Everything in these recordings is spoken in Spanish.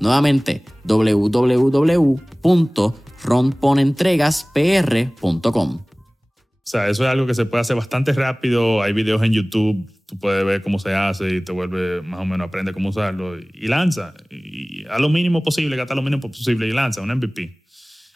Nuevamente, www.romponentregaspr.com. O sea, eso es algo que se puede hacer bastante rápido. Hay videos en YouTube, tú puedes ver cómo se hace y te vuelve más o menos, aprende cómo usarlo y lanza. Y a lo mínimo posible, gasta lo mínimo posible y lanza un MVP.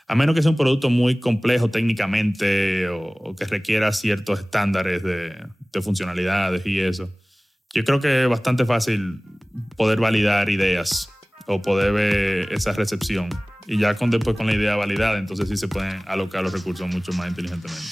A menos que sea un producto muy complejo técnicamente o, que requiera ciertos estándares de funcionalidades y eso. Yo creo que es bastante fácil poder validar ideas o poder ver esa recepción. Y ya con, después con la idea validada, entonces sí se pueden alocar los recursos mucho más inteligentemente.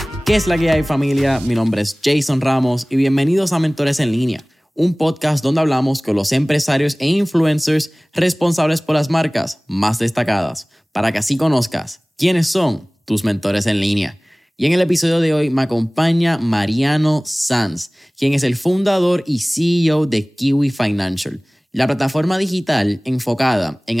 ¿Qué es la que hay familia? Mi nombre es Jason Ramos y bienvenidos a Mentores en línea, un podcast donde hablamos con los empresarios e influencers responsables por las marcas más destacadas, para que así conozcas quiénes son tus mentores en línea. Y en el episodio de hoy me acompaña Mariano Sanz, quien es el fundador y CEO de Kiwi Financial, la plataforma digital enfocada en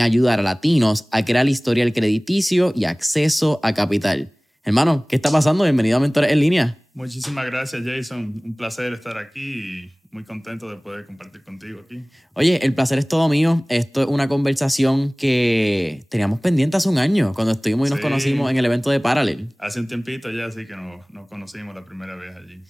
ayudar a latinos a crear historia del crediticio y acceso a capital. Hermano, ¿qué está pasando? Bienvenido a Mentores en Línea. Muchísimas gracias, Jason. Un placer estar aquí muy contento de poder compartir contigo aquí. Oye, el placer es todo mío. Esto es una conversación que teníamos pendiente hace un año, cuando estuvimos y nos conocimos en el evento de Parallel. Hace un tiempito ya, así que nos, conocimos la primera vez allí.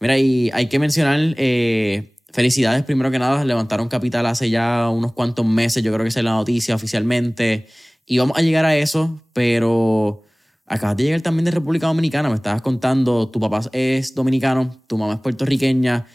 Mira, y hay que mencionar, eh, felicidades primero que nada, levantaron capital hace ya unos cuantos meses, yo creo que es la noticia oficialmente. Y vamos a llegar a eso, pero Acabas de llegar también de República Dominicana, me estabas contando, tu papá es dominicano, tu mamá es puertorriqueña.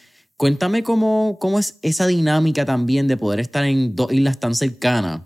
Cuéntame cómo, cómo es esa dinámica también de poder estar en dos islas tan cercanas,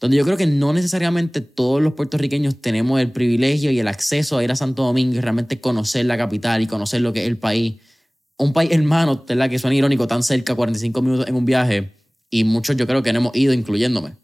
donde yo creo que no necesariamente todos los puertorriqueños tenemos el privilegio y el acceso a ir a Santo Domingo y realmente conocer la capital y conocer lo que es el país. Un país hermano, ¿verdad? que suena irónico, tan cerca, 45 minutos en un viaje, y muchos yo creo que no hemos ido, incluyéndome.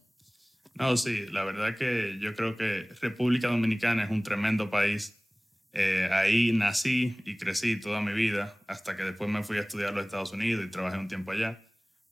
No, sí, la verdad que yo creo que República Dominicana es un tremendo país. Eh, ahí nací y crecí toda mi vida, hasta que después me fui a estudiar a los Estados Unidos y trabajé un tiempo allá.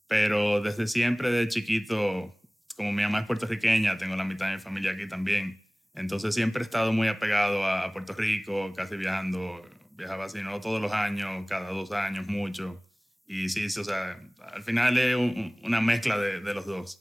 Pero desde siempre, de chiquito, como mi mamá es puertorriqueña, tengo la mitad de mi familia aquí también. Entonces siempre he estado muy apegado a, Puerto Rico, casi viajando, viajaba así, no todos los años, cada dos años, mucho. Y sí, o sea, al final es una mezcla de, de los dos.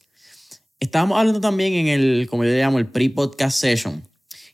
Estábamos hablando también en el, como yo le llamo, el pre-podcast session.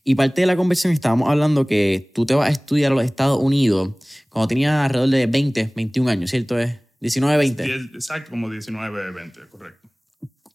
Y parte de la conversación estábamos hablando que tú te vas a estudiar a los Estados Unidos cuando tenías alrededor de 20, 21 años, ¿cierto? Es 19, 20. Exacto, como 19, 20, correcto.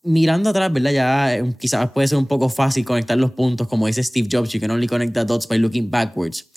Mirando atrás, ¿verdad? Ya eh, quizás puede ser un poco fácil conectar los puntos, como dice Steve Jobs, you can only connect the dots by looking backwards.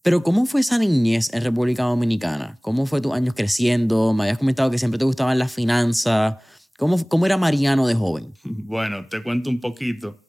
Pero ¿cómo fue esa niñez en República Dominicana? ¿Cómo fue tus años creciendo? Me habías comentado que siempre te gustaban las finanzas. ¿Cómo, ¿Cómo era Mariano de joven? Bueno, te cuento un poquito.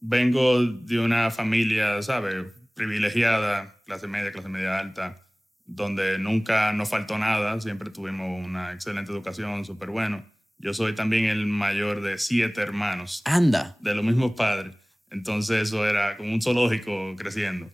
Vengo de una familia, ¿sabes? Privilegiada, clase media, clase media alta, donde nunca nos faltó nada, siempre tuvimos una excelente educación, súper bueno. Yo soy también el mayor de siete hermanos. Anda. De los mismos padres. Entonces eso era como un zoológico creciendo.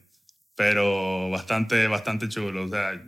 Pero bastante, bastante chulo. O sea,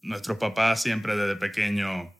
nuestros papás siempre desde pequeño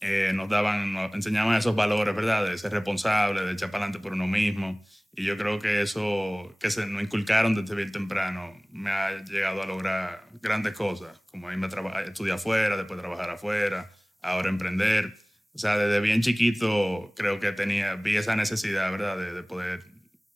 eh, nos daban, nos enseñaban esos valores, ¿verdad? De ser responsable, de echar para adelante por uno mismo. Y yo creo que eso que se nos inculcaron desde bien temprano me ha llegado a lograr grandes cosas, como irme a estudiar afuera, después trabajar afuera, ahora emprender. O sea, desde bien chiquito creo que tenía, vi esa necesidad, ¿verdad? De, de poder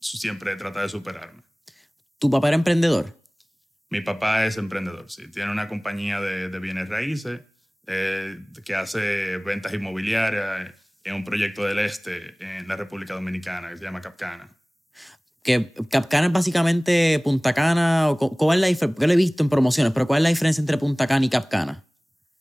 siempre tratar de superarme. ¿Tu papá era emprendedor? Mi papá es emprendedor, sí. Tiene una compañía de, de bienes raíces eh, que hace ventas inmobiliarias en un proyecto del este en la República Dominicana que se llama Capcana. Que Capcana es básicamente Punta Cana, o ¿cuál es la diferencia? Porque lo he visto en promociones, pero ¿cuál es la diferencia entre Punta Cana y Capcana?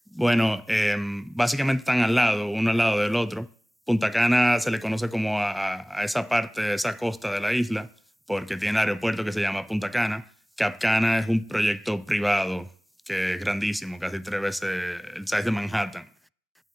Bueno, em, básicamente están al lado, uno al lado del otro. Punta Cana se le conoce como a, a esa parte, esa costa de la isla, porque tiene aeropuerto que se llama Punta Cana. Capcana es un proyecto privado que es grandísimo, casi tres veces el size de Manhattan.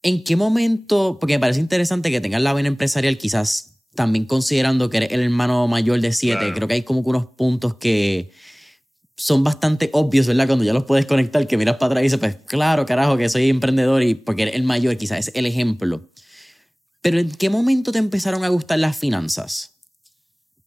¿En qué momento? Porque me parece interesante que tengas la vena empresarial, quizás también considerando que eres el hermano mayor de siete. Creo que hay como unos puntos que son bastante obvios, ¿verdad? Cuando ya los puedes conectar, que miras para atrás y dices, pues claro, carajo, que soy emprendedor y porque eres el mayor, quizás es el ejemplo. Pero ¿en qué momento te empezaron a gustar las finanzas?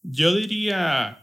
Yo diría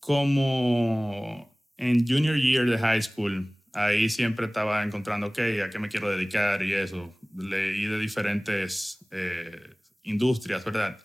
como en junior year de high school, ahí siempre estaba encontrando, ok, ¿a qué me quiero dedicar? Y eso. Leí de diferentes eh, industrias, ¿verdad?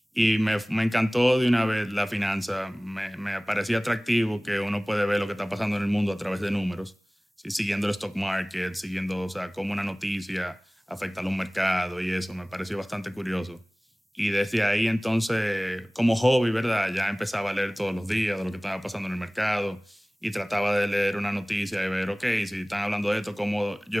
Y me, me, encantó de una vez la finanza. Me, me, parecía atractivo que uno puede ver lo que está pasando en el mundo a través de números, ¿sí? siguiendo el stock market, siguiendo, o sea, cómo una noticia afecta a los mercados y eso. Me pareció bastante curioso. Y desde ahí entonces, como hobby, ¿verdad? Ya empezaba a leer todos los días de lo que estaba pasando en el mercado y trataba de leer una noticia y ver, ok, si están hablando de esto, ¿cómo yo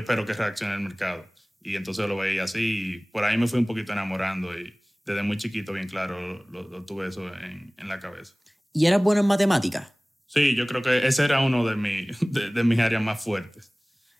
espero que reaccione el mercado? Y entonces lo veía así y por ahí me fui un poquito enamorando y desde muy chiquito, bien claro, lo, tuve eso en, en, la cabeza. ¿Y eras bueno en matemáticas? Sí, yo creo que ese era uno de, mi, de, de mis áreas más fuertes.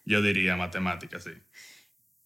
Yo diría matemáticas, sí.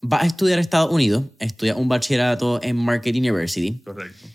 Vas a estudiar a Estados Unidos, estudias un bachillerato en Marketing University. Correcto.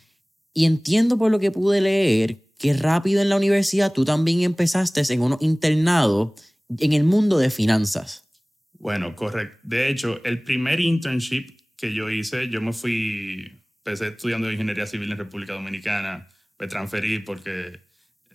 Y entiendo por lo que pude leer que rápido en la universidad tú también empezaste en uno internado en el mundo de finanzas. Bueno, correcto. De hecho, el primer internship que yo hice, yo me fui, empecé estudiando ingeniería civil en República Dominicana, me transferí porque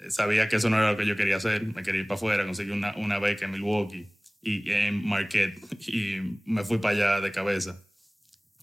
sabía que eso no era lo que yo quería hacer, me quería ir para afuera, conseguí una, una beca en Milwaukee y en Marquette y me fui para allá de cabeza.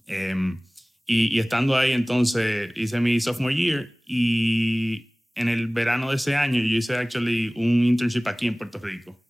Em, y, y, estando ahí entonces hice mi sophomore year y en el verano de ese año yo hice actually un internship aquí en Puerto Rico,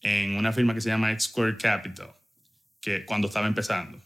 en una firma que se llama X Square Capital, que cuando estaba empezando,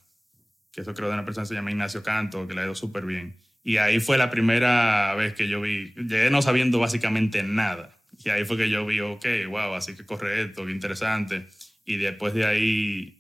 que eso creo de una persona que se llama Ignacio Canto, que le ha ido súper bien. Y ahí fue la primera vez que yo vi, llegué no sabiendo básicamente nada. Y ahí fue que yo vi, ok, wow, así que corre esto, qué interesante. Y después de ahí,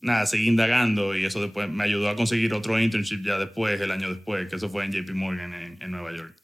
nada, seguí indagando y eso después me ayudó a conseguir otro internship ya después, el año después, que eso fue en JP Morgan en, en Nueva York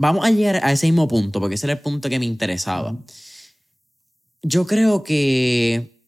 vamos a llegar a ese mismo punto, porque ese era el punto que me interesaba. Yo creo que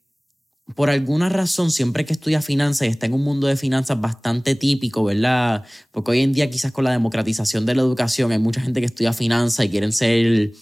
por alguna razón, siempre que estudia finanzas y está en un mundo de finanzas bastante típico, ¿verdad? Porque hoy en día quizás con la democratización de la educación hay mucha gente que estudia finanzas y quieren ser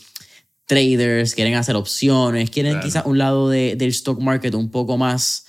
traders, quieren hacer opciones, quieren quizás un lado de, del stock market un poco más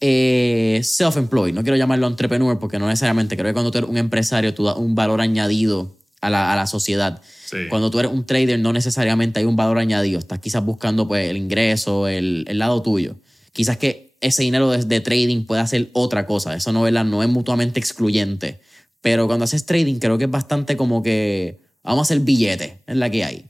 eh, self-employed. No quiero llamarlo entrepreneur porque no necesariamente creo que cuando tú eres un empresario tú das un valor añadido a la, a la sociedad. Cuando tú eres un trader no necesariamente hay un valor añadido, estás quizás buscando pues, el ingreso, el, el lado tuyo. Quizás que ese dinero de, trading pueda hacer otra cosa, eso no, no es mutuamente excluyente. Pero cuando haces trading creo que es bastante como que vamos a hacer billete, en la que hay.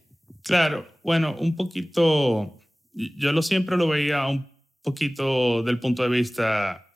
Claro, bueno, un poquito, yo lo siempre lo veía un poquito del punto de vista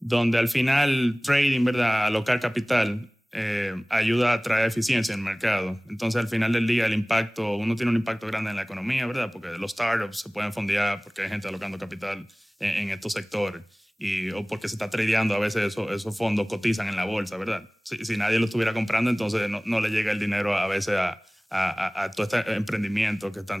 donde al final trading, ¿verdad? Alocar capital eh, ayuda a traer eficiencia en el mercado. Entonces, al final del día, el impacto, uno tiene un impacto grande en la economía, ¿verdad? Porque los startups se pueden fondear porque hay gente alocando capital en, estos sectores. Y, o porque se está tradeando, a veces esos, esos fondos cotizan en la bolsa, ¿verdad? Si, si nadie lo estuviera comprando, entonces no, no, le llega el dinero a veces a, a, a todo este emprendimiento que están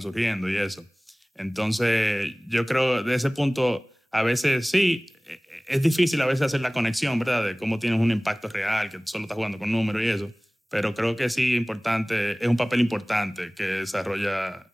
surgiendo y eso. Entonces, yo creo, de ese punto, a veces sí, es difícil a veces hacer la conexión, ¿verdad? De cómo tienes un impacto real, que solo estás jugando con números y eso. Pero creo que sí, importante, es un papel importante que desarrolla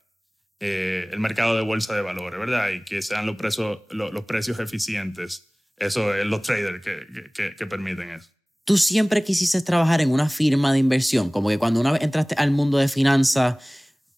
eh, el mercado de bolsa de valores, ¿verdad? Y que sean los, precios, los, precios eficientes. Eso es los traders que, que, que permiten eso. ¿Tú siempre quisiste trabajar en una firma de inversión? Como que cuando una vez entraste al mundo de finanzas,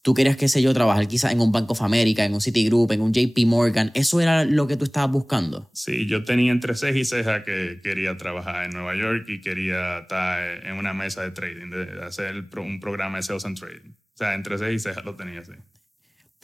tú querías, qué sé yo, trabajar quizás en un Bank of America, en un Citigroup, en un JP Morgan. ¿Eso era lo que tú estabas buscando? Sí, yo tenía entre ceja y ceja que quería trabajar en Nueva York y quería estar en una mesa de trading, de hacer un programa de sales and trading. O sea, entre ceja y ceja lo tenía, sí.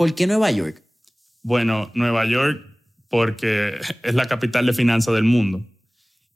¿Por qué Nueva York? Bueno, Nueva York porque es la capital de finanzas del mundo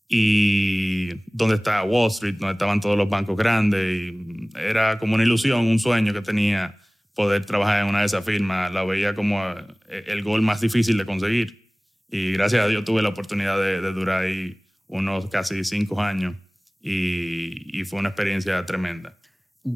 y donde está Wall Street, donde estaban todos los bancos grandes y era como una ilusión, un sueño que tenía poder trabajar en una de esas firmas, la veía como eh, el gol más difícil de conseguir y gracias a Dios tuve la oportunidad de, durar ahí unos casi cinco años y fue una experiencia tremenda.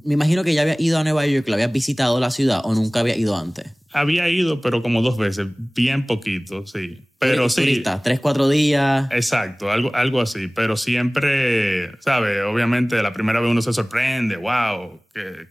Me imagino que ya había ido a Nueva York, que la habías visitado la ciudad o nunca había ido antes. Había ido, pero como dos veces, bien poquito, sí. Pero sí. Turista, tres, cuatro días. Exacto, algo, algo así. Pero siempre, ¿sabes? Obviamente la primera vez uno se sorprende, wow, que,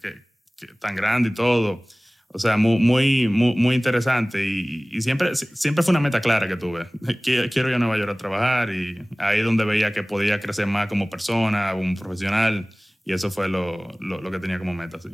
tan grande y todo. O sea, muy, muy, muy, interesante. Y, siempre, siempre fue una meta clara que tuve. Quiero ir a Nueva York a trabajar y ahí es donde veía que podía crecer más como persona, como profesional. Y eso fue lo, lo, lo que tenía como meta, sí.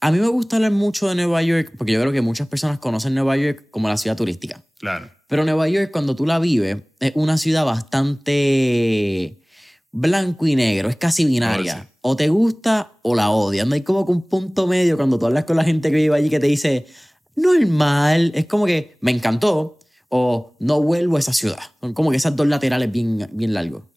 A mí me gusta hablar mucho de Nueva York porque yo creo que muchas personas conocen Nueva York como la ciudad turística. Claro. Pero Nueva York, cuando tú la vives, es una ciudad bastante blanco y negro, es casi binaria. O te gusta o la odias. No hay como que un punto medio cuando tú hablas con la gente que vive allí que te dice, normal, es como que me encantó o no vuelvo a esa ciudad. Son como que esas dos laterales bien, bien largos.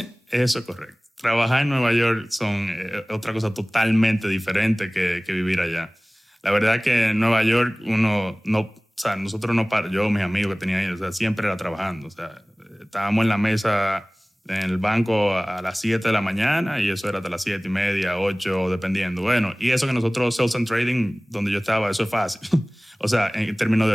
Eso es correcto trabajar en Nueva York son eh, otra cosa totalmente diferente que, que, vivir allá. La verdad que en Nueva York uno no, o sea, nosotros no para, yo, mis amigos que tenía ahí, o sea, siempre era trabajando, o sea, estábamos en la mesa en el banco a las 7 de la mañana y eso era hasta las 7 y media, 8, dependiendo. Bueno, y eso que nosotros, Sales and Trading, donde yo estaba, eso es fácil. o sea, en términos de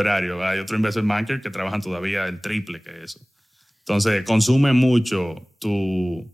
horario, hay otro investment banker que trabajan todavía el triple que eso. Entonces, consume mucho tu,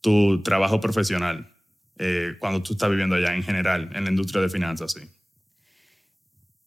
tu trabajo profesional eh, cuando tú estás viviendo allá en general, en la industria de finanzas, sí.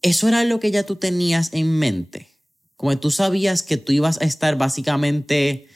¿Eso era lo que ya tú tenías en mente? Como tú sabías que tú ibas a estar básicamente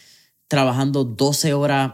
trabajando 12 horas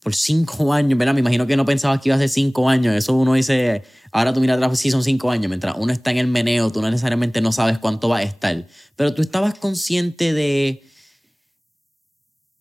por 5 años, ¿verdad? Me imagino que no pensabas que iba a ser 5 años. Eso uno dice, ahora tú miras atrás, sí son 5 años. Mientras uno está en el meneo, tú no necesariamente no sabes cuánto va a estar. Pero tú estabas consciente de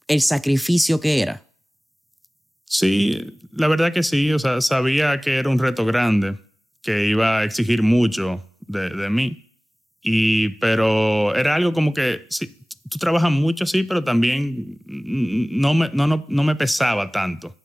el sacrificio que era. Sí, la verdad que sí, o sea, sabía que era un reto grande, que iba a exigir mucho de, de mí, y, pero era algo como que, sí, tú trabajas mucho, sí, pero también no me, no, no, no me pesaba tanto.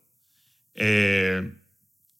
Eh,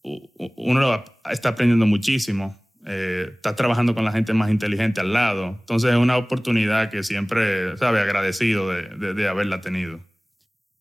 uno está aprendiendo muchísimo, eh, está trabajando con la gente más inteligente al lado, entonces es una oportunidad que siempre, sabe, agradecido de, de, de haberla tenido.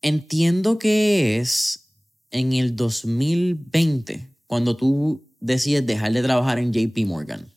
Entiendo que es en el 2020 cuando tú decides dejar de trabajar en JP Morgan?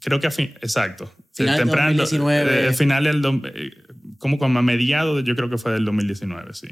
Creo que a fin, exacto. Final Temprano, 2019. Eh, final del, eh, como como a mediados, yo creo que fue del 2019, sí.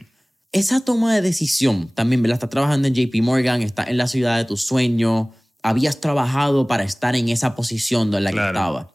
Esa toma de decisión también, ¿verdad? Estás trabajando en JP Morgan, estás en la ciudad de tus sueños, habías trabajado para estar en esa posición en la que estaba.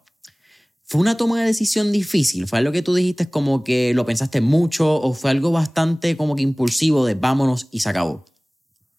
¿Fue una toma de decisión difícil? ¿Fue algo que tú dijiste como que lo pensaste mucho o fue algo bastante como que impulsivo de vámonos y se acabó?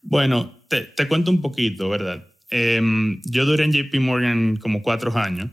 Bueno, te, te cuento un poquito, ¿verdad? Em, yo duré en JP Morgan como cuatro años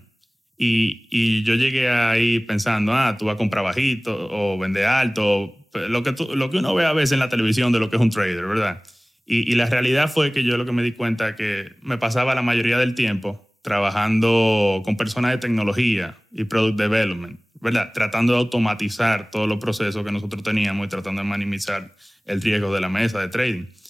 y, y, yo llegué ahí pensando, ah, tú vas a comprar bajito o vender alto, lo que, tú, lo que uno ve a veces en la televisión de lo que es un trader, ¿verdad? Y, y la realidad fue que yo lo que me di cuenta que me pasaba la mayoría del tiempo trabajando con personas de tecnología y product development, ¿verdad? Tratando de automatizar todos los procesos que nosotros teníamos y tratando de minimizar el riesgo de la mesa de trading.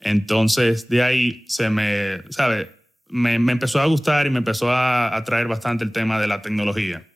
Entonces, de ahí se me, ¿sabe? Me, me empezó a gustar y me empezó a atraer bastante el tema de la tecnología.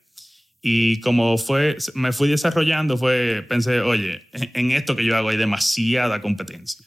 Y como fue, me fui desarrollando, fue, pensé, oye, en esto que yo hago hay demasiada competencia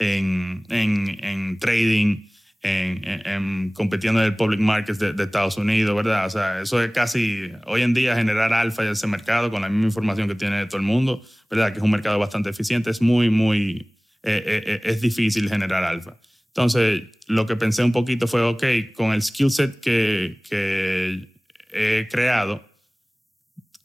en, en, en trading, en, compitiendo en el public markets de, Estados Unidos, ¿verdad? O sea, eso es casi hoy en día generar alfa en ese mercado con la misma información que tiene todo el mundo, ¿verdad? Que es un mercado bastante eficiente, es muy, muy, eh, eh, eh, es difícil generar alfa. Entonces, lo que pensé un poquito fue, ok, con el skill set que, que he creado,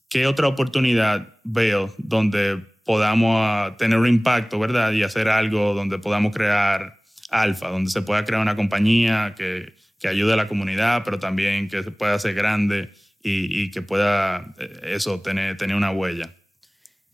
¿qué otra oportunidad veo donde podamos ah, tener un impacto, ¿verdad? Y hacer algo donde podamos crear alfa, donde se pueda crear una compañía que, que ayude a la comunidad, pero también que pueda ser grande y, y que pueda eh, eso, tener, tener una huella.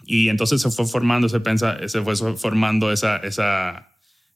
Y entonces se fue formando, se, pensa, se fue formando esa, esa,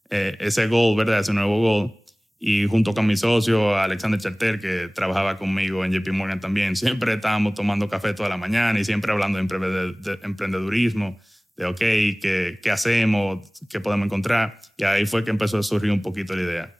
eh, ese goal, ¿verdad? Ese nuevo goal. Y junto con mi socio, Alexander Charter, que trabajaba conmigo en JP Morgan también, siempre estábamos tomando café toda la mañana y siempre hablando de, emprendedurismo, de, ok, ¿qué, ¿qué hacemos? ¿Qué podemos encontrar? Y ahí fue que empezó a surgir un poquito la idea.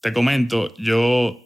Te comento, yo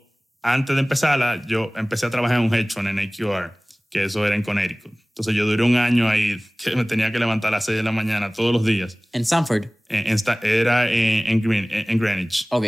antes de empezarla, yo empecé a trabajar en un hedge fund en AQR, que eso era en Connecticut. Entonces yo duré un año ahí que me tenía que levantar a las 6 de la mañana todos los días. ¿En Sanford? era en, Greenwich. Ok.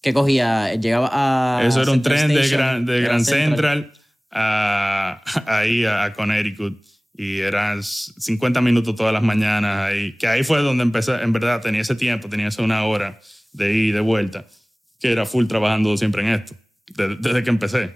¿Qué cogía? ¿Llegaba a...? Eso era un tren de, de Grand Central, a, ahí a, Connecticut y eran 50 minutos todas las mañanas ahí. Que ahí fue donde empecé, en verdad tenía ese tiempo, tenía esa una hora de ir y de vuelta, que era full trabajando siempre en esto desde, que empecé.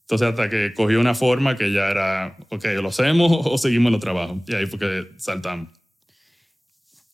Entonces, hasta que cogió una forma que ya era, ok, lo hacemos o seguimos los trabajos. Y ahí fue que saltamos.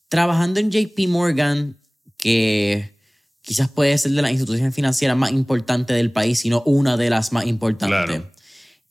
Trabajando en JP Morgan, que quizás puede ser de las instituciones financieras más importantes del país, sino una de las más importantes.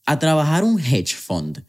A trabajar un hedge fund.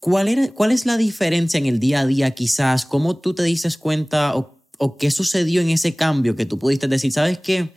¿Cuál, era, ¿Cuál es la diferencia en el día a día quizás? ¿Cómo tú te dices cuenta o, qué sucedió en ese cambio que tú pudiste decir, sabes qué?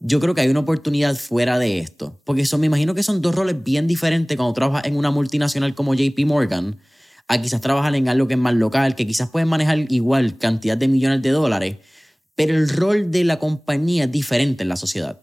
yo creo que hay una oportunidad fuera de esto. Porque eso me imagino que son dos roles bien diferentes cuando trabajas en una multinacional como JP Morgan, a quizás trabajar en algo que es más local, que quizás pueden manejar igual cantidad de millones de dólares, pero el rol de la compañía es diferente en la sociedad.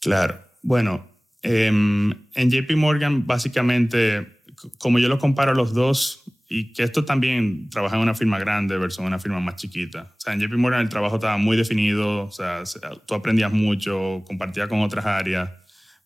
Claro. Bueno, em, en JP Morgan básicamente, como yo lo comparo los dos, y que esto también trabaja en una firma grande versus una firma más chiquita. O sea, en JP Morgan el trabajo estaba muy definido, o sea, tú aprendías mucho, compartías con otras áreas,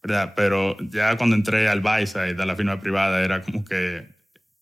¿verdad? Pero ya cuando entré al Buyside, a la firma privada, era como que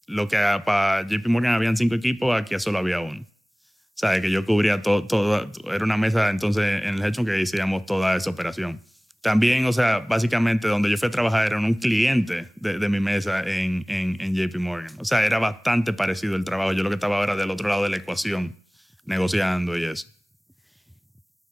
lo que para JP Morgan habían cinco equipos, aquí solo había uno. O sea, que yo cubría todo, todo era una mesa entonces en el hecho que hacíamos toda esa operación. También, o sea, básicamente donde yo fui a trabajar era un cliente de, mi mesa en, en, JP Morgan. O sea, era bastante parecido el trabajo. Yo lo que estaba ahora del otro lado de la ecuación, negociando y eso.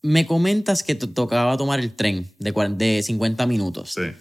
Me comentas que te tocaba tomar el tren de, de 50 minutos. Sí.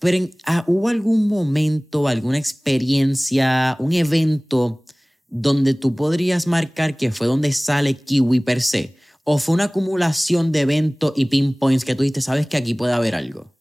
Pero ah, ¿hubo algún momento, alguna experiencia, un evento donde tú podrías marcar que fue donde sale Kiwi per se? ¿O fue una acumulación de eventos y pinpoints que tú dijiste, sabes que aquí puede haber algo?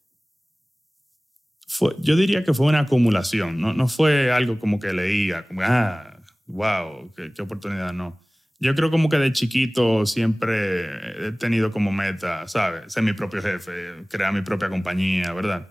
Yo diría que fue una acumulación, no, no fue algo como que leía, como, ah, wow, qué, oportunidad, no. Yo creo como que de chiquito siempre he tenido como meta, ¿sabes? Ser mi propio jefe, crear mi propia compañía, ¿verdad?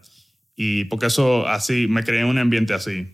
Y porque eso así, me creé un ambiente así,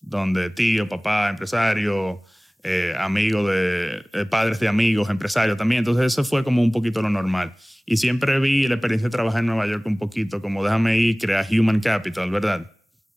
donde tío, papá, empresario, eh, amigos de, padres de amigos, empresarios también. Entonces eso fue como un poquito lo normal. Y siempre vi la experiencia de trabajar en Nueva York un poquito como déjame ir, crear human capital, ¿verdad?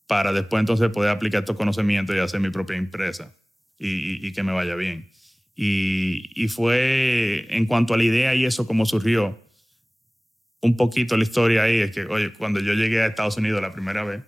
Para después entonces poder aplicar estos conocimientos y hacer mi propia empresa y, que me vaya bien. Y, y, fue en cuanto a la idea y eso como surgió, un poquito la historia ahí es que, oye, cuando yo llegué a Estados Unidos la primera vez,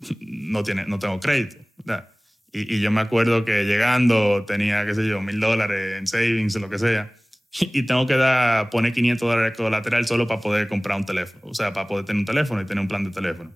no, tiene, no tengo crédito, ¿verdad? Y, yo me acuerdo que llegando tenía, qué sé yo, mil dólares en savings lo que sea. Y tengo que dar, poner 500 dólares colateral solo para poder comprar un teléfono. O sea, para poder tener un teléfono y tener un plan de teléfono.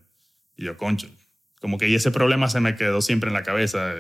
Y yo, concho. Como que y ese problema se me quedó siempre en la cabeza.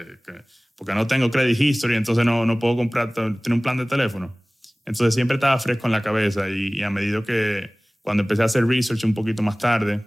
Porque no tengo credit history, entonces no, no puedo comprar, tener un plan de teléfono. Entonces siempre estaba fresco en la cabeza. Y, a medida que, cuando empecé a hacer research un poquito más tarde,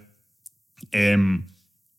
eh,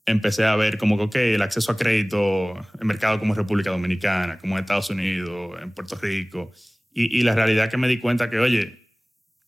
empecé a ver como que, el acceso a crédito en mercados como República Dominicana, como en Estados Unidos, en Puerto Rico, y, la realidad que me di cuenta que, oye,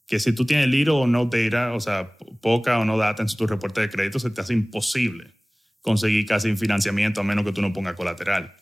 que si tú tienes little o no data, o sea, poca o no data en tu reporte de crédito, se te hace imposible conseguir casi financiamiento a menos que tú no pongas colateral.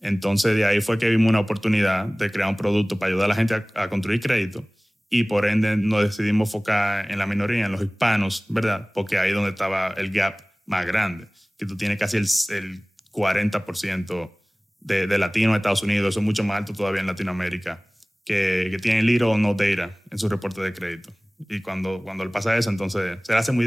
Entonces de ahí fue que vimos una oportunidad de crear un producto para ayudar a la gente a, a construir crédito y por ende nos decidimos enfocar en la minoría, en los hispanos, ¿verdad? Porque ahí es donde estaba el gap más grande, que tú tienes casi el, el 40% de, de latinos en Estados Unidos, eso es mucho más alto todavía en Latinoamérica, que, que tienen little o no data en su reporte de crédito. Y cuando, cuando le pasa eso, entonces se le hace muy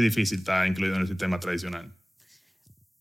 difícil estar incluido en el sistema tradicional.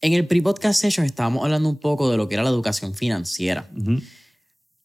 En el pre-podcast session estábamos hablando un poco de lo que era la educación financiera.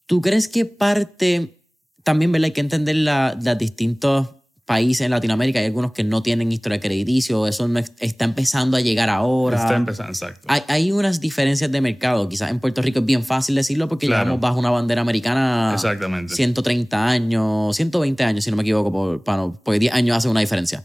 ¿Tú crees que parte, también ¿verdad? hay que entender las distintas países en Latinoamérica hay algunos que no tienen historia crediticio, eso no está empezando a llegar ahora. Está empezando, exacto. Hay, hay, unas diferencias de mercado, quizás en Puerto Rico es bien fácil decirlo porque llevamos bajo una bandera americana Exactamente. 130 años, 120 años si no me equivoco, por, porque 10 años hace una diferencia.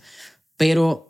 Pero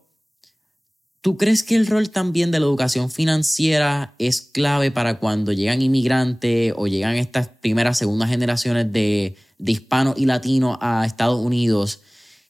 ¿Tú crees que el rol también de la educación financiera es clave para cuando llegan inmigrantes o llegan estas primeras, segundas generaciones de, de hispanos y latinos a Estados Unidos?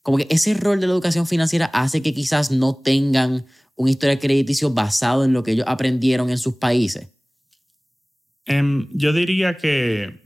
Como que ese rol de la educación financiera hace que quizás no tengan un historia crediticio basado en lo que ellos aprendieron en sus países. Em, yo diría que,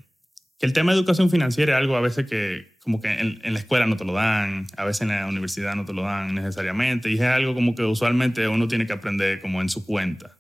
que, el tema de educación financiera es algo a veces que como que en, en, la escuela no te lo dan, a veces en la universidad no te lo dan necesariamente, y es algo como que usualmente uno tiene que aprender como en su cuenta.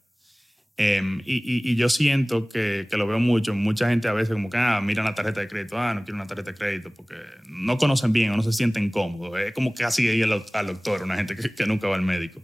Em, y, y, yo siento que, que, lo veo mucho, mucha gente a veces como que, ah, mira la tarjeta de crédito, ah, no quiero una tarjeta de crédito, porque no conocen bien o no se sienten cómodos. Es como casi ir al, al doctor, una gente que, que, nunca va al médico.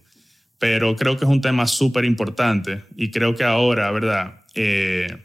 Pero creo que es un tema súper importante y creo que ahora, ¿verdad? Eh,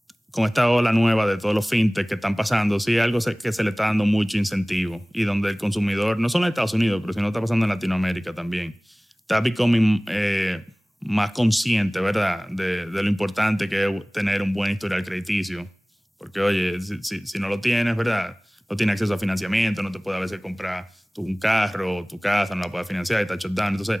con esta ola nueva de todos los fintech que están pasando, sí algo que se le está dando mucho incentivo y donde el consumidor, no solo en Estados Unidos, pero sino está pasando en Latinoamérica también, está becoming eh, más consciente, ¿verdad?, de, lo importante que es tener un buen historial crediticio. Porque, oye, si, no lo tienes, ¿verdad?, no tienes acceso a financiamiento, no te puede a veces comprar tu, un carro, tu casa, no la puedes financiar y está shut down. Entonces,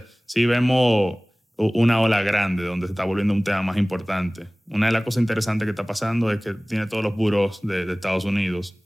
sí vemos una ola grande donde se está volviendo un tema más importante. Una de las cosas interesantes que está pasando es que tiene todos los buros de, Estados Unidos,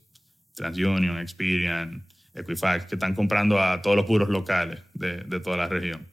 TransUnion, Experian, Equifax, que están comprando a todos los buros locales de, toda la región.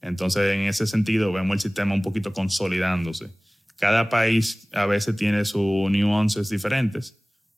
Entonces, en ese sentido, vemos el sistema un poquito consolidándose. Cada país a veces tiene sus nuances diferentes,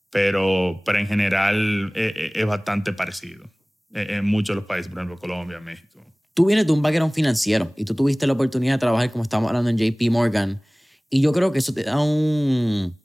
pero, pero en general es, e, es bastante parecido. En muchos de los países, por ejemplo, Colombia, México, tú vienes de un background financiero y tú tuviste la oportunidad de trabajar, como estábamos hablando en JP Morgan, y yo creo que eso te da un,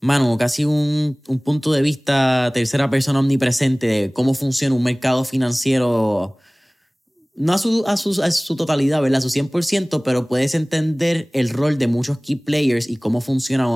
mano, casi un, un punto de vista tercera persona omnipresente de cómo funciona un mercado financiero, no a su, a su, a su totalidad, ¿verdad? A su 100%, pero puedes entender el rol de muchos key players y cómo funciona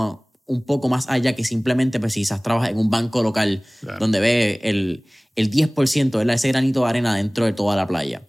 un poco más allá que simplemente pues, si quizás trabajas en un banco local claro. donde ve el, el 10%, ¿verdad? ese granito de arena dentro de toda la playa.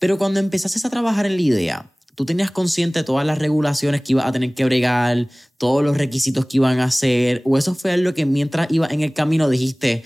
Pero cuando empezaste a trabajar en la idea, tú tenías consciente de todas las regulaciones que ibas a tener que bregar, todos los requisitos que iban a hacer, o eso fue algo que mientras ibas en el camino dijiste,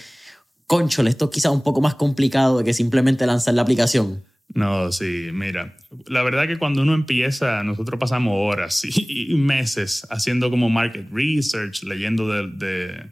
conchole, esto quizás un poco más complicado de que simplemente lanzar la aplicación. No, sí, mira, la verdad que cuando uno empieza, nosotros pasamos horas y, meses haciendo como market research, leyendo de,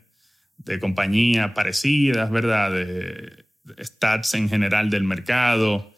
de, compañías parecidas, ¿verdad? De, de stats en general del mercado.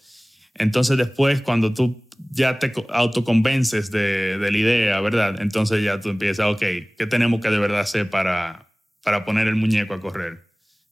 Entonces después, cuando tú ya te autoconvences de, de la idea, ¿verdad? Entonces ya tú empiezas, ok, ¿qué tenemos que de verdad hacer para, para poner el muñeco a correr?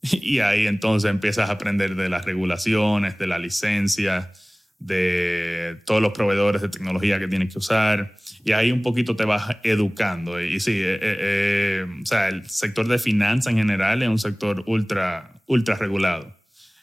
Y ahí entonces empiezas a aprender de las regulaciones, de la licencia, de todos los proveedores de tecnología que tienes que usar. Y ahí un poquito te vas educando. Y sí, eh, eh, o sea, el sector de finanzas en general es un sector ultra, ultra regulado.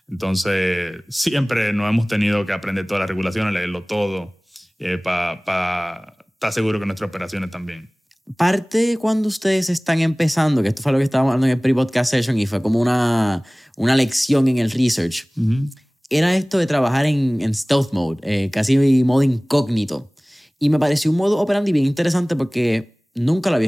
Entonces, siempre nos hemos tenido que aprender todas las regulaciones, leerlo todo, eh, para pa estar seguro que nuestras operaciones también parte cuando ustedes están empezando, que esto fue lo que estábamos hablando en el pre-podcast session y fue como una, una lección en el research, uh -huh. era esto de trabajar en, en stealth mode, eh, casi modo incógnito. Y me pareció un modo operandi bien interesante porque nunca lo había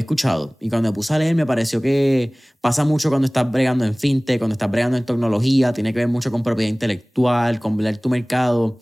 escuchado. Y cuando me puse a leer me pareció que pasa mucho cuando estás bregando en fintech, cuando estás bregando en tecnología, tiene que ver mucho con propiedad intelectual, con ver tu mercado.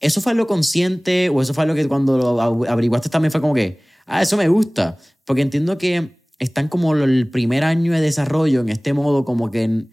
¿Eso fue lo consciente o eso fue lo que cuando lo averiguaste también fue como que, ah, eso me gusta? Porque entiendo que están como el primer año de desarrollo en este modo, como que.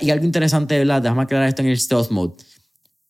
Y algo interesante, ¿verdad? Déjame aclarar esto en el stealth mode.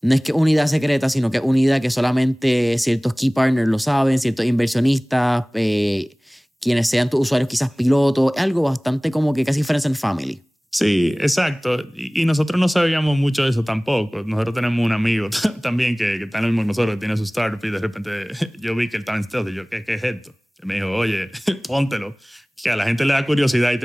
No es que unidad secreta, sino que unidad que solamente ciertos key partners lo saben, ciertos inversionistas, eh, quienes sean tus usuarios, quizás pilotos, algo bastante como que casi friends and family. Sí, exacto. Y, nosotros no sabíamos mucho de eso tampoco. Nosotros tenemos un amigo también que, que está en lo mismo que nosotros, que tiene su startup y de repente yo vi que él estaba en stealth y yo, ¿qué, qué es esto? Me dijo, oye, póntelo, que a la gente le da curiosidad y te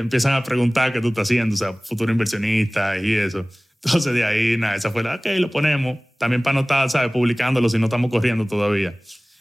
empiezan a preguntar qué tú estás haciendo, o sea, futuro inversionista y eso. Entonces de ahí, nada, esa fue la, ok, lo ponemos, también para no estar, ¿sabes? Publicándolo si no estamos corriendo todavía.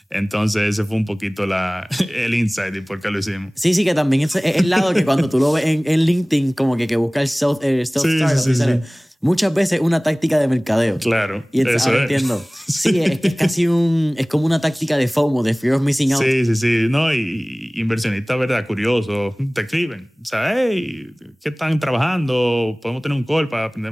Entonces ese fue un poquito la, el insight y por qué lo hicimos. Sí, sí, que también es el lado que cuando tú lo ves en, en LinkedIn, como que, que busca el self, el self sí, startup, sí, sí, sí. Muchas veces una táctica de mercadeo. Claro. Y entonces, eso ahora es. entiendo. Sí, es que es casi un. Es como una táctica de FOMO, de Fear of Missing Out. Sí, sí, sí. No, y inversionistas, ¿verdad? Curiosos, te escriben. O sea, hey, ¿qué están trabajando? Podemos tener un call para aprender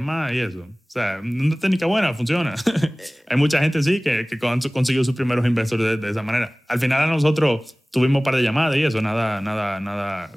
más y eso. O sea, una técnica buena, funciona. Hay mucha gente, sí, que, que con- consiguió sus primeros inversores de, de esa manera. Al final a nosotros tuvimos un par de llamadas y eso, nada, nada, nada,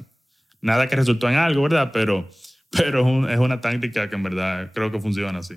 nada que resultó en algo, ¿verdad? Pero, pero es, un- es una táctica que en verdad creo que funciona así.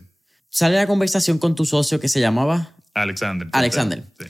Sale la conversación con tu socio que se llamaba. Alexander. Alexander. Sí.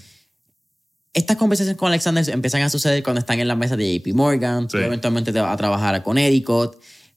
Estas conversaciones con Alexander empiezan a suceder cuando están en la mesa de JP Morgan, tú Sí. eventualmente te vas a trabajar a Connecticut.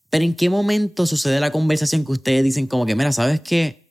Pero ¿en qué momento sucede la conversación que ustedes dicen como que, mira, ¿sabes qué?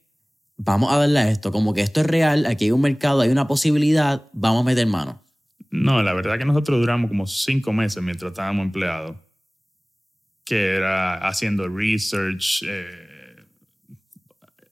Vamos a darle a esto, como que esto es real, aquí hay un mercado, hay una posibilidad, vamos a meter mano. No, la verdad que nosotros duramos como cinco meses mientras estábamos empleados, que era haciendo research, eh,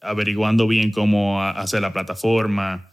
averiguando bien cómo hacer la plataforma,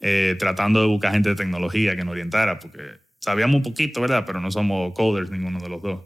eh, tratando de buscar gente de tecnología que nos orientara, porque sabíamos un poquito, ¿verdad? Pero no somos coders ninguno de los dos.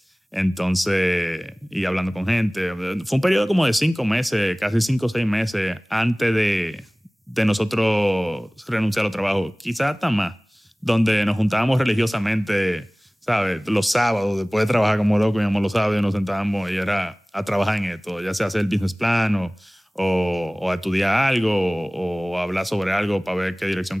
Entonces, y hablando con gente. Fue un periodo como de cinco meses, casi cinco o seis meses antes de, de nosotros renunciar al trabajo, quizás hasta más, donde nos juntábamos religiosamente, ¿sabes? Los sábados, después de trabajar como locos, íbamos los sábados y nos sentábamos y era a trabajar en esto, ya sea hacer el business plan o, o, o a estudiar algo o, o hablar sobre algo para ver qué dirección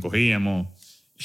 cogíamos.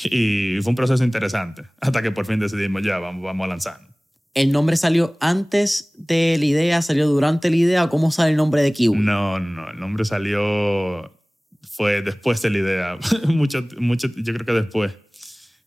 Y fue un proceso interesante, hasta que por fin decidimos ya, vamos, vamos a lanzarnos. ¿El nombre salió antes de la idea, salió durante la idea o cómo sale el nombre de Kiwi? No, no, el nombre salió, fue después de la idea, mucho, mucho, yo creo que después.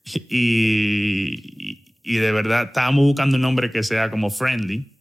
Y, y de verdad estábamos buscando un nombre que sea como friendly.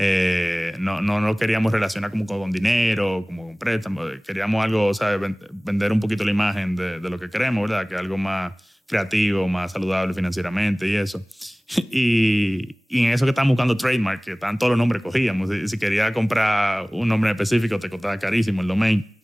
Eh, no, no no queríamos relacionar como con dinero, como con préstamo. Queríamos algo, ¿sabes? Ven- Vender un poquito la imagen de, de lo que queremos, ¿verdad? Que algo más creativo, más saludable financieramente y eso. Y, y en eso que estábamos buscando trademark, que estaban todos los nombres cogíamos. Si, si quería comprar un nombre específico, te costaba carísimo el domain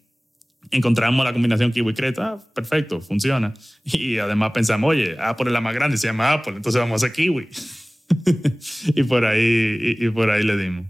encontramos la combinación Kiwi Creta, ah, perfecto, funciona. Y además pensamos, oye, Apple es la más grande, se llama Apple, entonces vamos a hacer Kiwi. y por ahí y, y por ahí le dimos.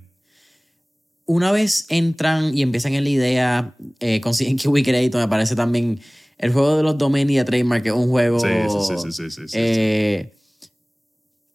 Una vez entran y empiezan en la idea, eh, consiguen Kiwi Crédito, me parece también el juego de los domain y de trademark, que es un juego... Sí, sí, sí, sí, sí, sí, sí. eh,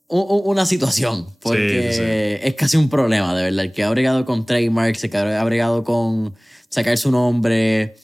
una situación, porque es casi un problema, de verdad. El que ha bregado con trademarks, el que ha bregado con sacar su nombre,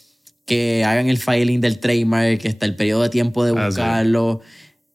que hagan el filing del trademark, que está el periodo de tiempo de Ah, sí. buscarlo.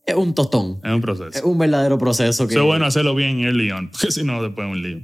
Es un tostón. Es un proceso. Es un verdadero proceso que... Es bueno hacerlo bien early on, porque si no, después es un lío.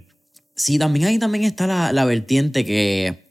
Sí, también ahí también está la, la vertiente que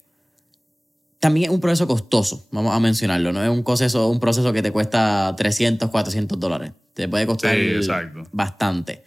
también es un proceso costoso, vamos a mencionarlo, no es un proceso, un proceso que te cuesta 300, 400 dólares, te puede costar Sí, bastante.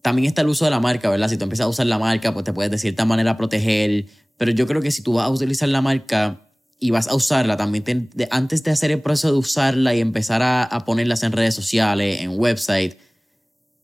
También está el uso de la marca, ¿verdad? Si tú empiezas a usar la marca, pues te puedes de cierta manera proteger, pero yo creo que si tú vas a utilizar la marca y vas a usarla, también te- de- antes de hacer el proceso de usarla y empezar a, a ponerlas en redes sociales, en website,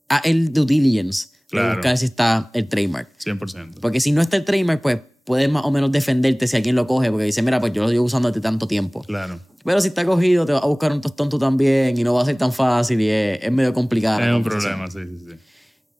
a el due diligence de Claro. buscar si está el trademark. 100%. Porque si no está el trademark, pues puedes más o menos defenderte si alguien lo coge, porque dice, mira, pues yo lo llevo usando desde tanto tiempo. Claro. Pero si está cogido, te vas a buscar un tostón tú también y no va a ser tan fácil y es, es medio complicado. Es un problema, sí, sí, sí.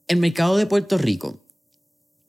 El mercado de Puerto Rico.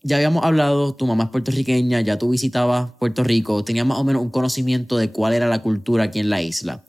Ya habíamos hablado, tu mamá es puertorriqueña, ya tú visitabas Puerto Rico, tenías más o menos un conocimiento de cuál era la cultura aquí en la isla.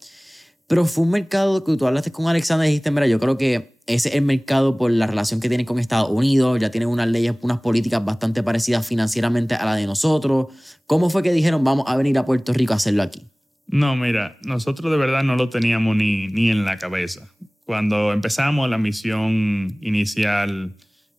Pero fue un mercado que tú hablaste con Alexander y dijiste, mira, yo creo que ese es el mercado por la relación que tienen con Estados Unidos, ya tienen unas leyes, unas políticas bastante parecidas financieramente a la de nosotros. ¿Cómo fue que dijeron, vamos a venir a Puerto Rico a hacerlo aquí? No, mira, nosotros de verdad no lo teníamos ni, ni en la cabeza. Cuando empezamos la misión inicial,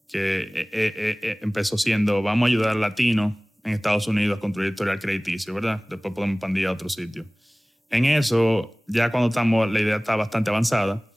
que eh, eh, eh, empezó siendo, vamos a ayudar al latino en Estados Unidos a construir historial crediticio, ¿verdad? Después podemos expandir a otro sitio. En eso, ya cuando estamos, la idea está bastante avanzada,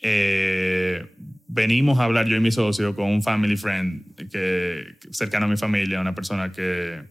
eh, venimos a hablar yo y mi socio con un family friend que, cercano a mi familia, una persona que,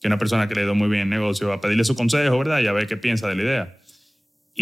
que una persona que le ido muy bien en negocio, a pedirle su consejo, ¿verdad? Y a ver qué piensa de la idea.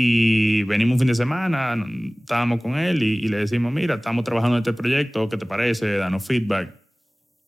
Y venimos un fin de semana, estábamos con él y, le decimos, mira, estamos trabajando en este proyecto, ¿qué te parece? Danos feedback.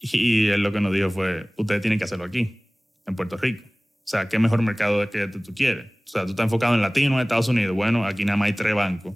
Y él lo que nos dijo fue, ustedes tienen que hacerlo aquí, en Puerto Rico. O sea, ¿qué mejor mercado de que tú, tú quieres? O sea, tú estás enfocado en latino, en Estados Unidos. Bueno, aquí nada más hay tres bancos,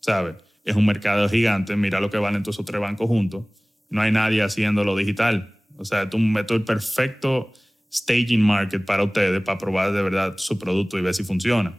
¿sabes? Es un mercado gigante, mira lo que valen todos esos tres bancos juntos. No hay nadie haciéndolo digital. O sea, es un método perfecto staging market para ustedes, para probar de verdad su producto y ver si funciona.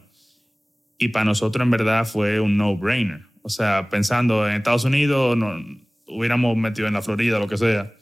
Y para nosotros en verdad fue un no-brainer. O sea, pensando en Estados Unidos, no, hubiéramos metido en la Florida, lo que sea,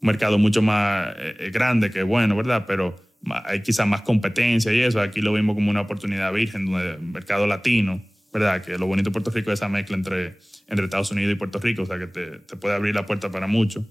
un mercado mucho más eh, grande que bueno, ¿verdad? Pero hay quizás más competencia y eso. Aquí lo vimos como una oportunidad virgen, donde mercado latino, ¿verdad? Que lo bonito de Puerto Rico es esa mezcla entre, entre Estados Unidos y Puerto Rico, o sea, que te, te puede abrir la puerta para mucho.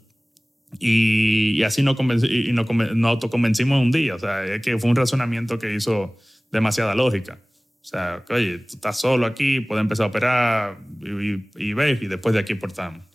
Y, y así nos, y nos, nos autoconvencimos un día, o sea, es que fue un razonamiento que hizo demasiada lógica. O sea, que, oye, tú estás solo aquí, puedes empezar a operar y, y, ves, y después de aquí portamos.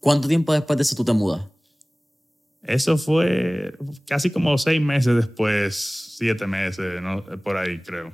¿Cuánto tiempo después de eso tú te mudas? Eso fue casi como seis meses después, siete meses, ¿no? por ahí creo.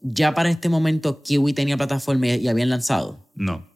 ¿Ya para este momento Kiwi tenía plataforma y habían lanzado? No.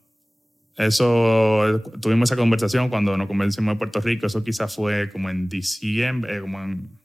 Eso, tuvimos esa conversación cuando nos convencimos de Puerto Rico, eso quizás fue como en diciembre, como en,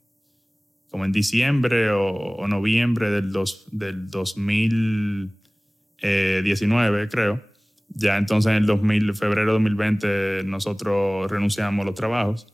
como en diciembre o, noviembre del, dos, del 2019, creo. Ya entonces en el 2000, febrero de 2020 nosotros renunciamos a los trabajos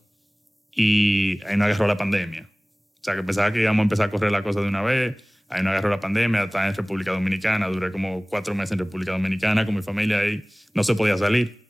y ahí nos agarró la pandemia. O sea, que pensaba que íbamos a empezar a correr la cosa de una vez, ahí nos agarró la pandemia, estaba en República Dominicana, duré como cuatro meses en República Dominicana con mi familia ahí, no se podía salir.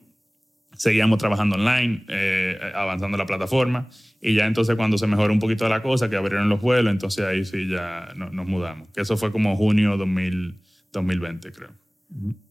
Seguíamos trabajando online, eh, avanzando la plataforma, y ya entonces cuando se mejoró un poquito la cosa, que abrieron los vuelos, entonces ahí sí ya no, nos mudamos. Que eso fue como junio 2000, 2020, creo.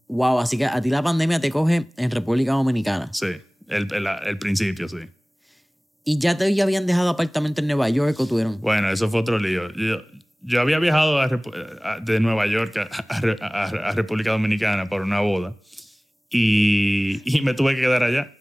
Wow, así que a ti la pandemia te coge en República Dominicana. Sí, el, el, el principio, sí. ¿Y ya te ya habían dejado apartamento en Nueva York o tuvieron? Bueno, eso fue otro lío. Yo, yo había viajado a, de Nueva York a, a, República Dominicana por una boda y, y, me tuve que quedar allá.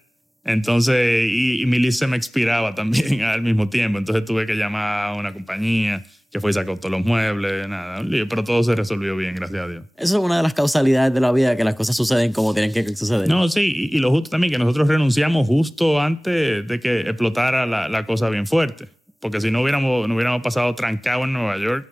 Entonces, y, y mi lista se me expiraba también al mismo tiempo. Entonces tuve que llamar a una compañía que fue y sacó todos los muebles, nada, pero todo se resolvió bien, gracias a Dios. Eso es una de las causalidades de la vida, que las cosas suceden como tienen que suceder. No, sí, y, lo justo también, que nosotros renunciamos justo antes de que explotara la, la cosa bien fuerte, porque si no hubiéramos, no hubiéramos pasado trancado en Nueva York,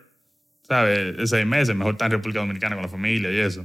¿sabes? Seis meses, mejor estar en República Dominicana con la familia y eso.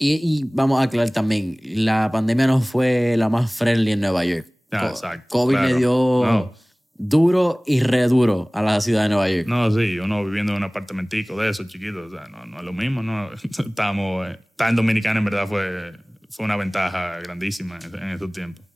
Y, y vamos a aclarar también, la pandemia no fue la más friendly en Nueva York. Ah, exacto. COVID claro. le dio... No duro y re duro a la ciudad de Nueva York. No, sí, uno viviendo en un apartamentico de esos chiquitos, o sea, no, no es lo mismo, ¿no? Estamos, estar en Dominicana en verdad fue, fue una ventaja grandísima en, esos tiempos.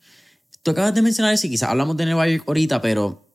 Tú acabas de mencionar, sí, quizás hablamos de Nueva York ahorita, pero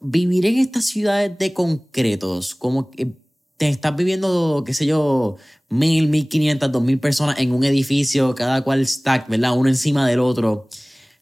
vivir en estas ciudades de concretos, como que te estás viviendo, qué sé yo, mil, mil quinientas, dos mil personas en un edificio, cada cual stack, ¿verdad? Uno encima del otro.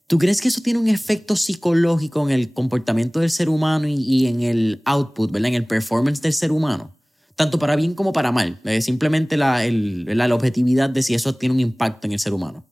¿Tú crees que eso tiene un efecto psicológico en el comportamiento del ser humano y, en el output, ¿verdad? En el performance del ser humano? Tanto para bien como para mal. Eh, simplemente la, el, la, objetividad de si eso tiene un impacto en el ser humano.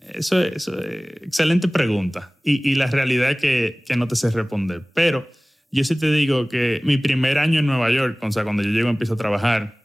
Eso es, eso es excelente pregunta. Y, y, la realidad es que, que no te sé responder. Pero yo sí te digo que mi primer año en Nueva York, o sea, cuando yo llego empiezo a trabajar,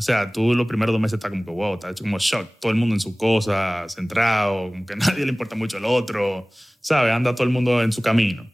o sea, tú los primeros dos meses estás como que, wow, estás hecho como shock. Todo el mundo en su cosa, centrado, como que nadie le importa mucho el otro, ¿sabes? Anda todo el mundo en su camino.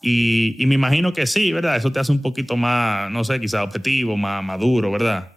Y, y, me imagino que sí, ¿verdad? Eso te hace un poquito más, no sé, quizás objetivo, más maduro, ¿verdad?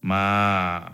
Más...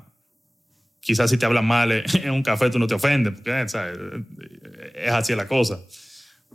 Quizás si te hablan mal en un café tú no te ofendes, porque ¿sabes? es así la cosa.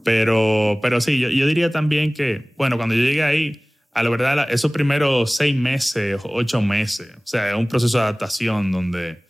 Pero, pero sí, yo, yo diría también que, bueno, cuando yo llegué ahí, a la verdad, esos primeros seis meses, ocho meses, o sea, es un proceso de adaptación donde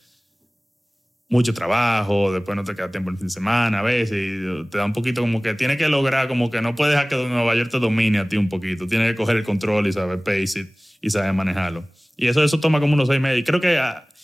mucho trabajo, después no te queda tiempo el fin de semana a veces, y te da un poquito como que tienes que lograr, como que no puedes dejar que Nueva York te domine a ti un poquito, tienes que coger el control y saber pace it y saber manejarlo. Y eso, eso toma como unos seis meses. Y creo que,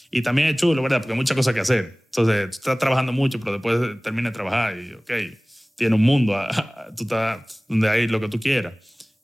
y también es chulo, ¿verdad? Porque hay muchas cosas que hacer. Entonces, estás trabajando mucho, pero después termina de trabajar y, ok, tiene un mundo, tú estás donde hay lo que tú quieras.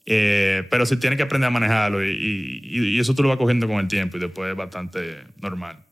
Eh, pero sí tienes que aprender a manejarlo y, y, y, eso tú lo vas cogiendo con el tiempo y después es bastante normal.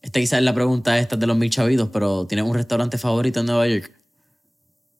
Esta quizás es la pregunta esta de los mil chavitos, pero ¿tienes un restaurante favorito en Nueva York?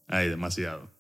Ay, demasiado.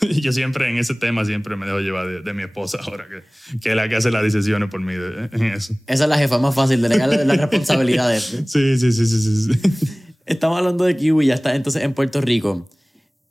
Yo siempre en ese tema siempre me dejo llevar de, de mi esposa ahora, que, que, es la que hace las decisiones por mí de, en eso. Esa es la jefa más fácil, delegarle las responsabilidades. Sí, sí, sí, sí, sí, sí. Estamos hablando de Kiwi, ya está entonces en Puerto Rico.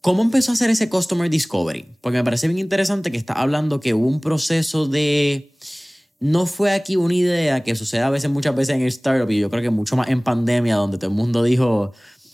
¿Cómo empezó a hacer ese Customer Discovery? Porque me parece bien interesante que está hablando que hubo un proceso de... No fue aquí una idea que sucede a veces, muchas veces en el startup, y yo creo que mucho más en pandemia, donde todo el mundo dijo,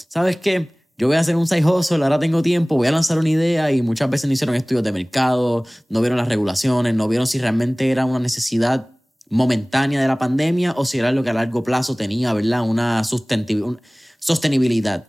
¿sabes qué? yo voy a hacer un side hustle, ahora tengo tiempo, voy a lanzar una idea y muchas veces no hicieron estudios de mercado, no vieron las regulaciones, no vieron si realmente era una necesidad momentánea de la pandemia o si era lo que a largo plazo tenía, ¿verdad? Una sostenibilidad.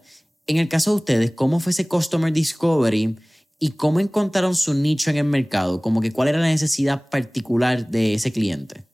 En el caso de ustedes, ¿cómo fue ese Customer Discovery y cómo encontraron su nicho en el mercado? Como que cuál era la necesidad particular de ese cliente.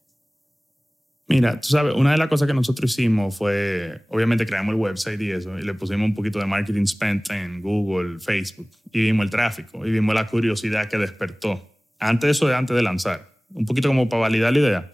Mira, tú sabes, una de las cosas que nosotros hicimos fue, obviamente creamos el website y eso, y le pusimos un poquito de marketing spent en Google, Facebook, y vimos el tráfico, y vimos la curiosidad que despertó. Antes de eso, antes de lanzar, un poquito como para validar la idea.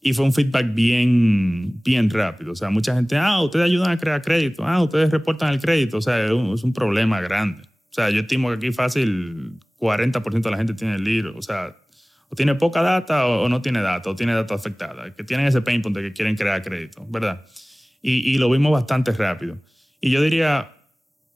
Y fue un feedback bien, bien rápido. O sea, mucha gente, ah, ustedes ayudan a crear crédito, ah, ustedes reportan el crédito. O sea, es un, es un problema grande. O sea, yo estimo que aquí fácil 40% de la gente tiene el libro. O sea, o tiene poca data o, no tiene data, o tiene data afectada, que tienen ese pain point de que quieren crear crédito, ¿verdad? Y, y lo vimos bastante rápido. Y yo diría,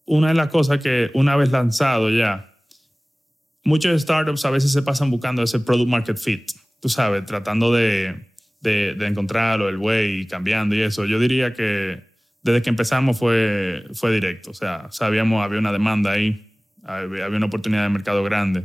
una de las cosas que una vez lanzado ya, muchos startups a veces se pasan buscando ese product market fit, tú sabes, tratando de, de, encontrarlo, el way, cambiando y eso. Yo diría que desde que empezamos fue, fue directo, o sea, sabíamos, había una demanda ahí, había una oportunidad de mercado grande.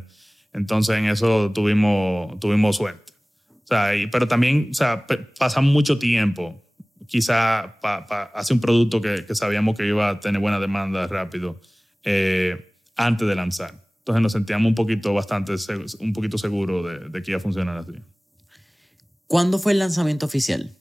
Entonces en eso tuvimos, tuvimos suerte. O sea, pero también o sea, pasamos mucho tiempo quizá para hacer un producto que, sabíamos que iba a tener buena demanda rápido eh, antes de lanzar. Entonces nos sentíamos un poquito bastante un poquito seguros de, de, que iba a funcionar así. ¿Cuándo fue el lanzamiento oficial?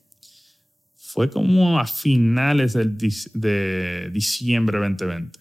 Fue como a finales del, de diciembre 2020.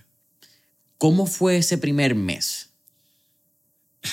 ¿Cómo fue ese primer mes?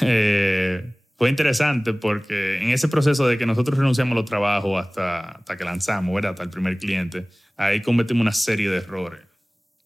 Eh, fue interesante porque en ese proceso de que nosotros renunciamos a los trabajos hasta, hasta que lanzamos, ¿verdad? hasta el primer cliente, ahí cometimos una serie de errores,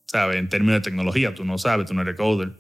¿sabes? En términos de tecnología, tú no sabes, tú no eres coder.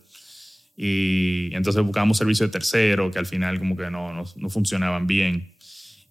Y entonces buscamos servicios de tercero que al final como que no, no, no funcionaban bien.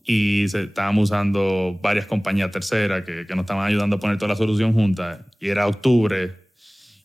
Y estábamos usando varias compañías terceras que, que nos estaban ayudando a poner toda la solución junta. Y era octubre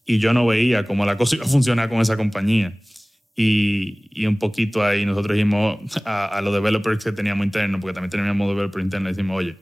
y yo no veía cómo la cosa iba a funcionar con esa compañía. Y, y, un poquito ahí nosotros dijimos a, a, los developers que teníamos internos, porque también teníamos developers internos, decimos, oye,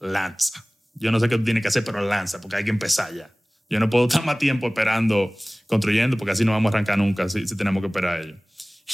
lanza. Yo no sé qué tú tienes que hacer, pero lanza, porque hay que empezar ya. Yo no puedo estar más tiempo esperando, construyendo, porque así no vamos a arrancar nunca si, si tenemos que esperar a ellos.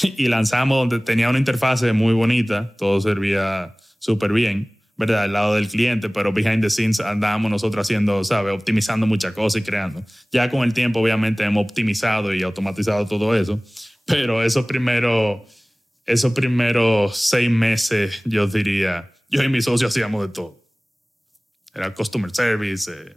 Y lanzamos donde tenía una interfase muy bonita, todo servía súper bien, ¿verdad? Al lado del cliente, pero behind the scenes andábamos nosotros haciendo, ¿sabes? Optimizando muchas cosas y creando. Ya con el tiempo, obviamente, hemos optimizado y automatizado todo eso pero esos primeros, esos primeros seis meses, yo diría, yo y mi socio hacíamos de todo. Era customer service, eh,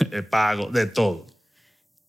eh, pago, de todo.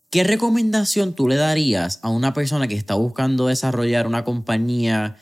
¿Qué recomendación tú le darías a una persona que está buscando desarrollar una compañía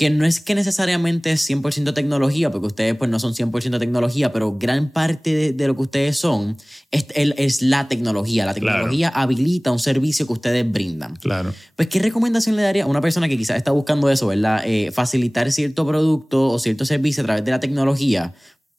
que no es que necesariamente es 100% tecnología, porque ustedes pues no son 100% tecnología, pero gran parte de, lo que ustedes son es, es, la tecnología. La tecnología habilita un servicio que ustedes brindan. Claro. Pues, ¿qué recomendación le daría a una persona que quizás está buscando eso, ¿verdad? Eh, facilitar cierto producto o cierto servicio a través de la tecnología,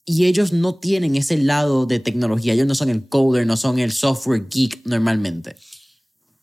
y ellos no tienen ese lado de tecnología. Ellos no son el coder, no son el software geek normalmente.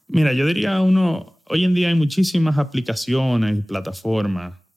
Mira, yo diría uno, hoy en día hay muchísimas aplicaciones y plataformas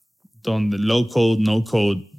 donde low code, no code,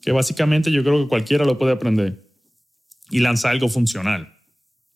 que básicamente yo creo que cualquiera lo puede aprender y lanzar algo funcional.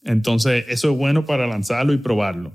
Entonces, eso es bueno para lanzarlo y probarlo.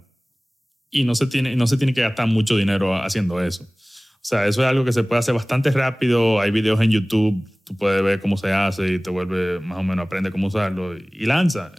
Y no se tiene, no se tiene que gastar mucho dinero haciendo eso. O sea, eso es algo que se puede hacer bastante rápido. Hay videos en YouTube, tú puedes ver cómo se hace y te vuelve más o menos, aprende cómo usarlo y, lanza.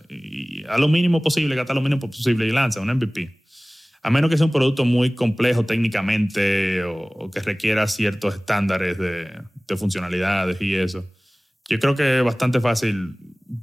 A lo mínimo posible, gasta lo mínimo posible y lanza un MVP a menos que sea un producto muy complejo técnicamente o, que requiera ciertos estándares de, funcionalidades y eso, yo creo que es bastante fácil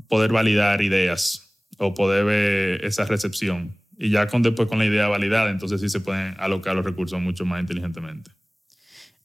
poder validar ideas o poder ver esa recepción. Y ya con, después con la idea validada, entonces sí se pueden alocar los recursos mucho más inteligentemente.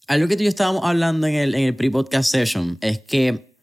Algo que tú y yo estábamos hablando en el, en el pre-podcast session es que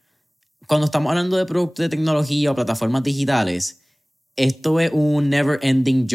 cuando estamos hablando de productos de tecnología o plataformas digitales, esto es un never ending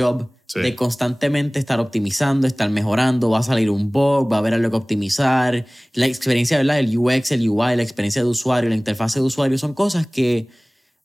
de constantemente estar optimizando, estar mejorando, va a salir un bug, va a haber algo que optimizar, la experiencia, ¿verdad? El UX, el UI, la experiencia de usuario, la interfase de usuario, son cosas que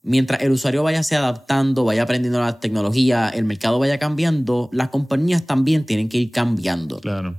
mientras el usuario vaya se adaptando, vaya aprendiendo la tecnología, el mercado vaya cambiando, las compañías también tienen que ir cambiando. Claro.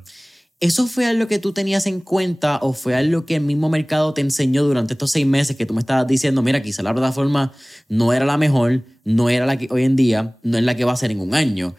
¿Eso fue algo que tú tenías en cuenta o fue algo que el mismo mercado te enseñó durante estos seis meses que tú me estabas diciendo, mira, quizá la plataforma no era la mejor, no era la que hoy en día, no es la que va a ser en un año?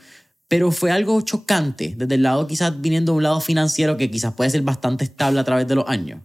Pero fue algo chocante desde el lado quizás viniendo de un lado financiero que quizás puede ser bastante estable a través de los años.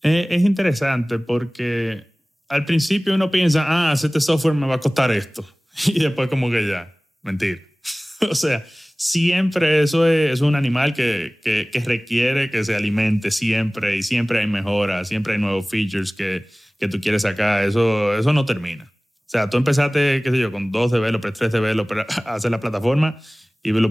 Eh, es interesante porque al principio uno piensa, ah, este software me va a costar esto. Y después como que ya, mentir. o sea, siempre eso es, un animal que, que, requiere que se alimente siempre y siempre hay mejoras, siempre hay nuevos features que, que tú quieres sacar. Eso, eso no termina. O sea, tú empezaste, qué sé yo, con dos developers, tres developers a hacer la plataforma y lo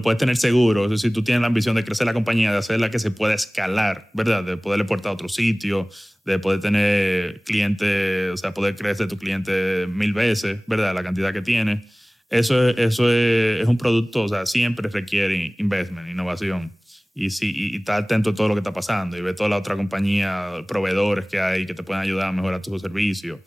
puedes tener seguro. Si tú tienes la ambición de crecer la compañía, de hacerla que se pueda escalar, ¿verdad? De poderle portar a otro sitio, de poder tener clientes, o sea, poder crecer tu cliente mil veces, ¿verdad? La cantidad que tiene. Eso, eso es, es un producto, o sea, siempre requiere investment, innovación y, sí, y, estar atento a todo lo que está pasando y ver toda la otra compañía, proveedores que hay que te pueden ayudar a mejorar tu servicio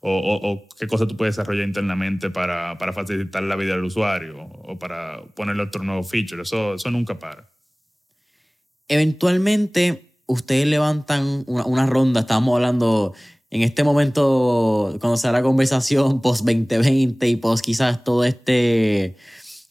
o, qué cosas tú puedes desarrollar internamente para, para, facilitar la vida del usuario o para ponerle otro nuevo feature. Eso, eso nunca para. Eventualmente, ustedes levantan una, una ronda, estábamos hablando en este momento, cuando se da la conversación post 2020 y post quizás todo este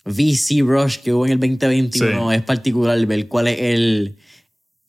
VC Rush que hubo en el 2021 es particular ver cuál es el,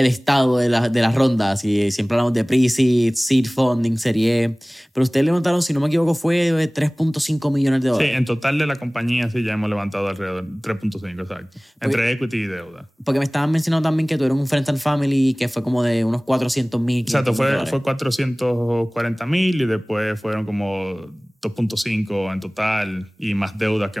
el estado de, la, de las rondas. Y siempre hablamos de pre-seed, seed funding, serie Pero ustedes levantaron, si no me equivoco, fue 3.5 millones de dólares. Sí, en total de la compañía sí ya hemos levantado alrededor de 3.5, exacto. entre equity y deuda. Porque me estaban mencionando también que tuvieron un Friends and Family que fue como de unos 400 mil. Exacto, fue, fue 440 mil y después fueron como 2.5 en total y más deudas que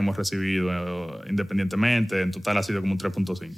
hemos recibido eh, independientemente. En total ha sido como un 3.5.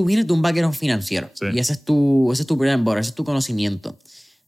Tú vienes de un background financiero y ese es tu, ese es tu brand ese es tu conocimiento.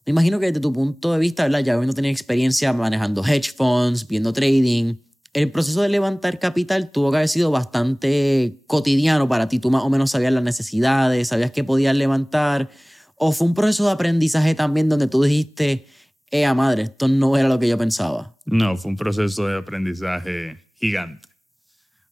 Me imagino que desde tu punto de vista, ¿verdad? ya habiendo tenido experiencia manejando hedge funds, viendo trading, el proceso de levantar capital tuvo que haber sido bastante cotidiano para ti. Tú más o menos sabías las necesidades, sabías que podías levantar. ¿O fue un proceso de aprendizaje también donde tú dijiste, ¡eh, madre, esto no era lo que yo pensaba. No, fue un proceso de aprendizaje gigante.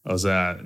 O sea,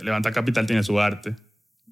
levantar capital tiene su arte.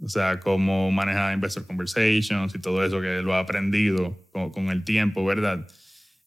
O sea, cómo manejar investor conversations y todo eso que lo ha aprendido con, el tiempo, ¿verdad?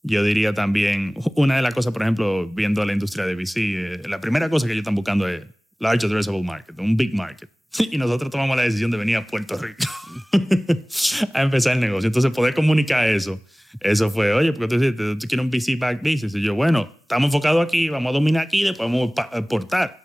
Yo diría también, una de las cosas, por ejemplo, viendo la industria de VC, eh, la primera cosa que ellos están buscando es large addressable market, un big market. Y nosotros tomamos la decisión de venir a Puerto Rico a empezar el negocio. Entonces, poder comunicar eso eso fue, oye, porque tú dices, tú quieres un VC back business. Y yo, bueno, estamos enfocados aquí, vamos a dominar aquí, después vamos a exportar.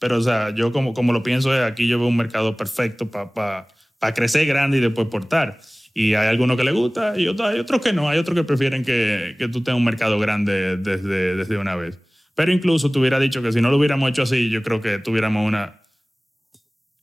Pero, o sea, yo como, como lo pienso aquí yo veo un mercado perfecto para pa, crecer grande y después exportar. Y hay algunos que les gusta y otros, hay otros que no. Hay otros que prefieren que, que tú tengas un mercado grande desde, desde una vez. Pero incluso te hubiera dicho que si no lo hubiéramos hecho así, yo creo que tuviéramos una,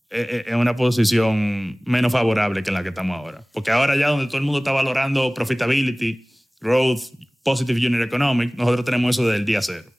en una posición menos favorable que en la que estamos ahora. Porque ahora ya donde todo el mundo está valorando profitability, growth, positive unit economic, nosotros tenemos eso desde el día cero.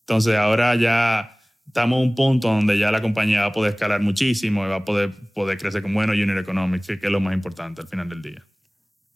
Entonces ahora ya estamos en un punto donde ya la compañía va a poder escalar muchísimo y va a poder, poder crecer con buenos unit economics, que es lo más importante al final del día.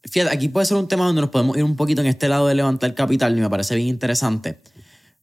Fíjate, aquí puede ser un tema donde nos podemos ir un poquito en este lado de levantar capital y me parece bien interesante.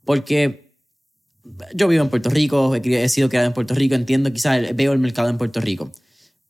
Porque yo vivo en Puerto Rico, he, sido criado en Puerto Rico, entiendo, quizás veo el mercado en Puerto Rico.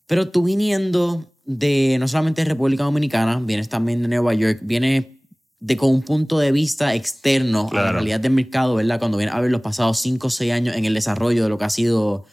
Pero tú viniendo de no solamente República Dominicana, vienes también de Nueva York, vienes de con un punto de vista externo a la realidad del mercado, ¿verdad? Cuando vienes a ver los pasados 5 o 6 años en el desarrollo de lo que ha sido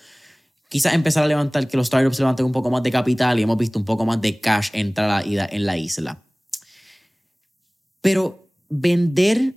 quizás empezar a levantar, que los startups levanten un poco más de capital y hemos visto un poco más de cash entrar en la isla. Pero vender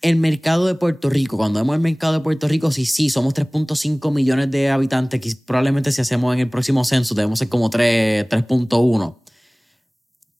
el mercado de Puerto Rico, cuando vemos el mercado de Puerto Rico, sí, sí, somos 3.5 millones de habitantes, que probablemente si hacemos en el próximo censo debemos ser como 3.1.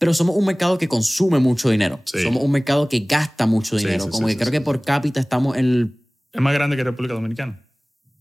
Pero somos un mercado que consume mucho dinero. Somos un mercado que gasta mucho dinero. como que creo que por cápita estamos en el... Es más grande que República Dominicana.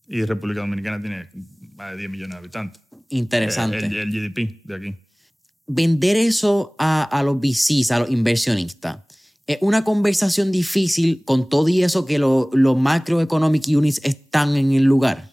Y República Dominicana tiene más de 10 millones de habitantes. Interesante. El, GDP de aquí. Vender eso a, a los VCs, a los inversionistas es una conversación difícil con todo y eso que los macroeconomic units están en el lugar?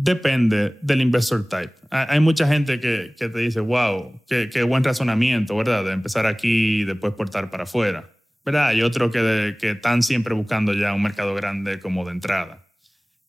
Depende del investor type. Hay mucha gente que, que te dice, wow, qué, qué, buen razonamiento, ¿verdad? De empezar aquí y después portar para afuera. ¿Verdad? Hay otros que, que están siempre buscando ya un mercado grande como de entrada.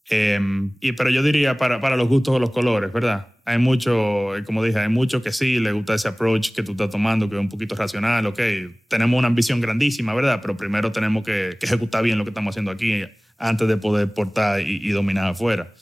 Em, y, pero yo diría para, para los gustos o los colores, ¿verdad? hay mucho, eh, como dije, hay mucho que sí, le gusta ese approach que tú estás tomando, que es un poquito racional, ok, tenemos una ambición grandísima, ¿verdad? Pero primero tenemos que, ejecutar bien lo que estamos haciendo aquí antes de poder portar y, dominar afuera.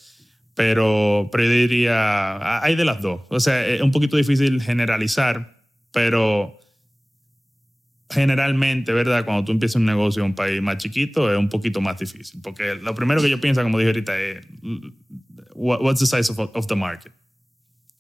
Pero, pero yo diría, hay de las dos. O sea, es un poquito difícil generalizar, pero generalmente, ¿verdad? Cuando tú empiezas un negocio en un país más chiquito, es un poquito más difícil. Porque lo primero que yo pienso, como dije ahorita, es, what's the size of, of the market?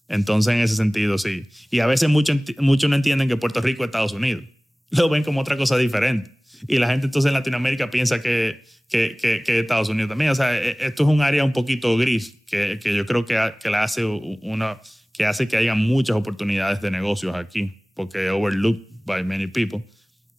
Entonces, en ese sentido, sí. Y a veces muchos mucho no entienden que Puerto Rico es Estados Unidos. Lo ven como otra cosa diferente. Y la gente entonces en Latinoamérica piensa que, que, que, que Estados Unidos también. O sea, e, esto es un área un poquito gris que, yo creo que, que, la hace una, que hace que haya muchas oportunidades de negocios aquí, porque overlooked by many people.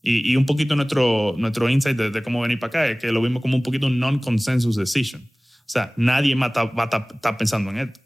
Y, y un poquito nuestro, nuestro insight de, cómo venir para acá es que lo vimos como un poquito un non-consensus decision. O sea, nadie a estar pensando en esto.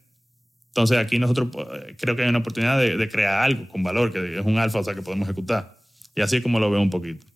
Entonces aquí nosotros eh, creo que hay una oportunidad de, crear algo con valor, que es un alfa, o sea, que podemos ejecutar. Y así es como lo veo un poquito.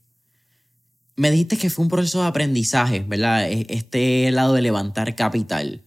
Me dijiste que fue un proceso de aprendizaje, ¿verdad? E, este lado de levantar capital.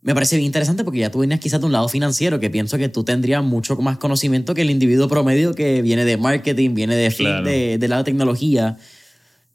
Me parece bien interesante porque ya tú vienes quizás de un lado financiero, que pienso que tú tendrías mucho más conocimiento que el individuo promedio que viene de marketing, viene de, de, de lado de tecnología.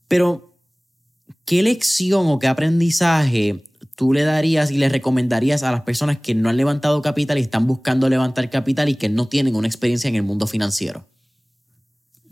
Pero, ¿qué lección o qué aprendizaje tú le darías y le recomendarías a las personas que no han levantado capital y están buscando levantar capital y que no tienen una experiencia en el mundo financiero?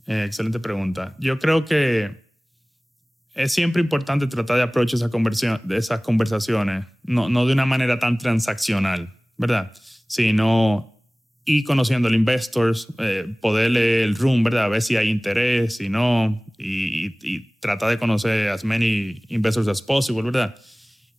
Eh, excelente pregunta. Yo creo que es siempre importante tratar de aprovechar esa conversión, esas conversaciones, no, no de una manera tan transaccional, ¿verdad? Sino y conociendo al investors, eh, poder leer el room, ¿verdad? A ver si hay interés, si no, y, y tratar de conocer as many investors as possible, ¿verdad?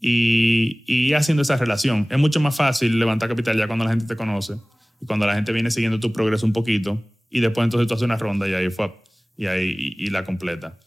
y, y haciendo esa relación. Es mucho más fácil levantar capital ya cuando la gente te conoce y cuando la gente viene siguiendo tu progreso un poquito y después entonces tú haces una ronda y ahí fue y ahí y, la completa.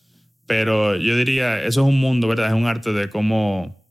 Pero yo diría, eso es un mundo, ¿verdad? Es un arte de cómo,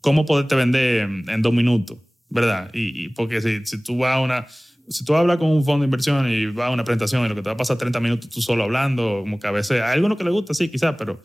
cómo poderte vender en, dos minutos, ¿verdad? Y, porque si, si, tú vas a una, si tú hablas con un fondo de inversión y vas a una presentación y lo que te va a pasar 30 minutos tú solo hablando, como que a veces hay alguno que le gusta, sí, quizás, pero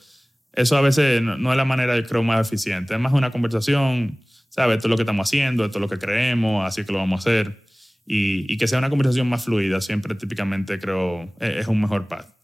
eso a veces no, es la manera, yo creo, más eficiente. Es más una conversación, ¿sabes? Esto es lo que estamos haciendo, esto es lo que creemos, así que lo vamos a hacer. Y, y que sea una conversación más fluida, siempre típicamente creo es, un mejor path.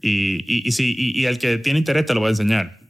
Y, y, y, si, y, el que tiene interés te lo va a enseñar,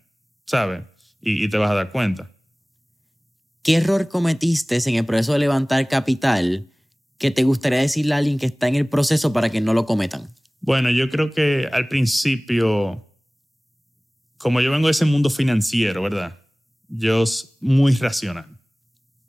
¿sabes? Y, te vas a dar cuenta. ¿Qué error cometiste en el proceso de levantar capital que te gustaría decirle a alguien que está en el proceso para que no lo cometan? Bueno, yo creo que al principio como yo vengo de ese mundo financiero, ¿verdad? Yo muy racional.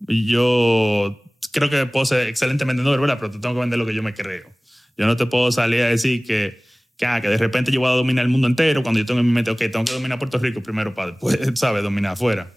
Y yo creo que puedo ser excelente vendedor, ¿verdad? Pero te tengo que vender lo que yo me creo. Yo no te puedo salir a decir que, que, ah, que de repente yo voy a dominar el mundo entero cuando yo tengo en mi mente, ok, tengo que dominar Puerto Rico primero para después, ¿sabes? Dominar afuera.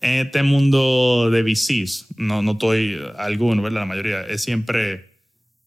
En este mundo de VCs, no, no estoy alguno, ¿verdad? La mayoría es siempre,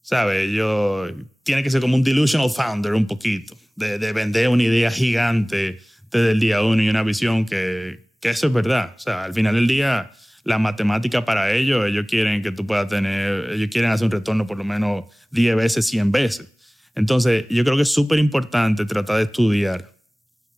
¿sabes? Yo, tiene que ser como un delusional founder un poquito, de, de vender una idea gigante desde el día uno y una visión que, que eso es verdad. O sea, al final del día, la matemática para ellos, ellos quieren que tú puedas tener, ellos quieren hacer un retorno por lo menos 10 veces, 100 veces. Entonces, yo creo que es súper importante tratar de estudiar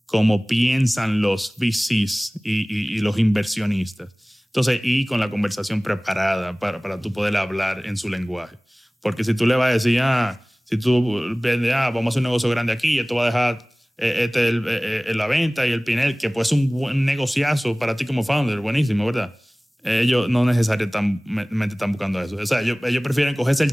cómo piensan los VCs y, los inversionistas. Entonces, y con la conversación preparada para, para tú poder hablar en su lenguaje. Porque si tú le vas a decir, ah, si tú vendes, ah, vamos a hacer un negocio grande aquí y esto va a dejar eh, este, el, eh, eh, la venta y el Pinel, que puede ser un buen negociazo para ti como founder, buenísimo, ¿verdad? Ellos no necesariamente están buscando eso. O sea, ellos, ellos prefieren cogerse el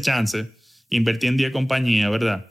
chance, invertir en 10 compañías, ¿verdad?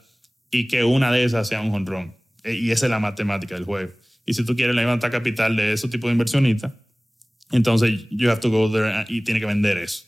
Y que una de esas sea un honrón. Y esa es la matemática del juego. Y si tú quieres levantar capital de ese tipo de inversionistas, entonces you have to go there y tiene que vender eso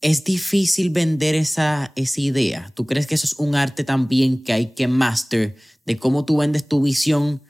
es difícil vender esa, esa idea. ¿Tú crees que eso es un arte también que hay que master de cómo tú vendes tu visión?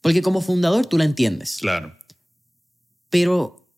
Porque como fundador tú la entiendes. Claro. Pero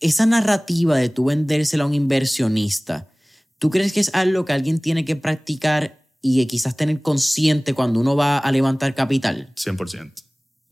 esa narrativa de tú vendérsela a un inversionista, ¿tú crees que es algo que alguien tiene que practicar y quizás tener consciente cuando uno va a levantar capital? 100%.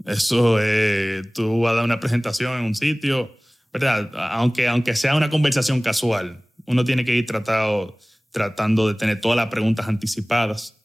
Eso es, tú vas a dar una presentación en un sitio, ¿verdad? Aunque, aunque sea una conversación casual, uno tiene que ir tratado, tratando de tener todas las preguntas anticipadas,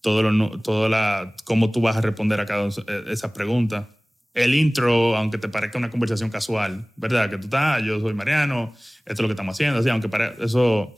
todo lo, todo la, cómo tú vas a responder a cada esas preguntas. el intro, aunque te parezca una conversación casual, ¿verdad? Que tú estás, yo soy Mariano, esto es lo que estamos haciendo, así, aunque para eso,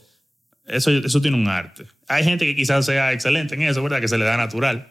eso, eso tiene un arte. Hay gente que quizás sea excelente en eso, ¿verdad? Que se le da natural.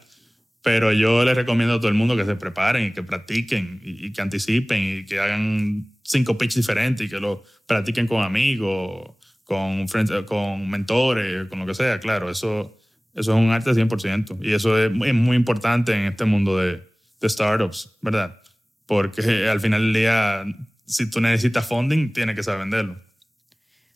Pero yo les recomiendo a todo el mundo que se preparen y que practiquen y, que anticipen y que hagan cinco pitches diferentes y que lo practiquen con amigos, con, con mentores, con lo que sea. Claro, eso, eso es un arte 100%. Y eso es, muy importante en este mundo de, de startups, ¿verdad? Porque al final del día, si tú necesitas funding, tienes que saber venderlo.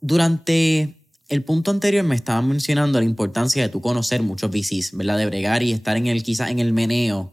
Durante el punto anterior me estaba mencionando la importancia de tú conocer muchos VCs, ¿verdad? De bregar y estar en el, quizás en el meneo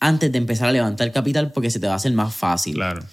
antes de empezar a levantar capital porque se te va a hacer más fácil. Claro.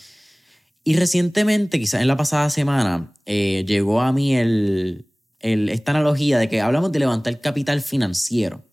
Y recientemente, quizás en la pasada semana, eh, llegó a mí el, esta analogía de que hablamos de levantar capital financiero,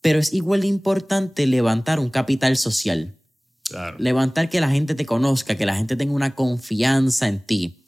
pero es igual de importante levantar un capital social. Claro. Levantar que la gente te conozca, que la gente tenga una confianza en ti,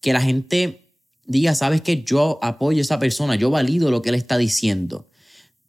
que la gente diga, sabes que yo apoyo a esa persona, yo valido lo que él está diciendo.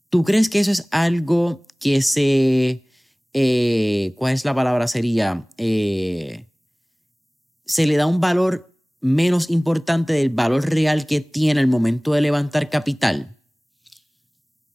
¿Tú crees que eso es algo que se... Eh, ¿Cuál es la palabra? Sería... Eh, se le da un valor menos importante del valor real que tiene el momento de levantar capital.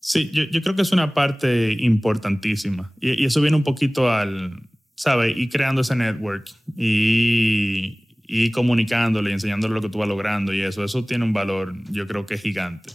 Sí, yo, yo creo que es una parte importantísima. Y, y, eso viene un poquito al, ¿sabes? Y creando ese network. Y, y comunicándole y enseñándole lo que tú vas logrando y eso, eso tiene un valor, yo creo que es gigante.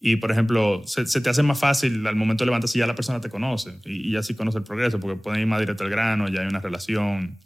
Y, por ejemplo, se, te hace más fácil al momento de levantar si ya la persona te conoce y, ya sí conoce el progreso, porque pueden ir más directo al grano, ya hay una relación.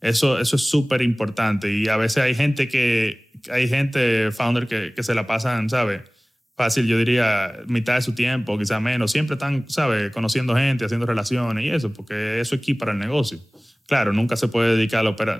Eso, eso es súper importante. Y a veces hay gente que, hay gente, founder, que, que se la pasan, ¿sabes? Fácil, yo diría, mitad de su tiempo, quizá menos. Siempre están, ¿sabes? Conociendo gente, haciendo relaciones y eso, porque eso es key para el negocio claro, nunca se puede dedicar a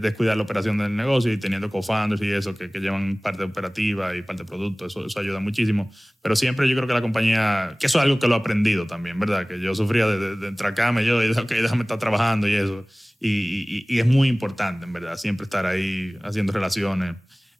descuidar la operación del negocio y teniendo co-founders y eso que, llevan parte operativa y parte de producto, eso, ayuda muchísimo. Pero siempre yo creo que la compañía, que eso es algo que lo he aprendido también, ¿verdad? Que yo sufría de, de, de yo y ok, déjame estar trabajando y eso. Y, y, es muy importante, en verdad, siempre estar ahí haciendo relaciones,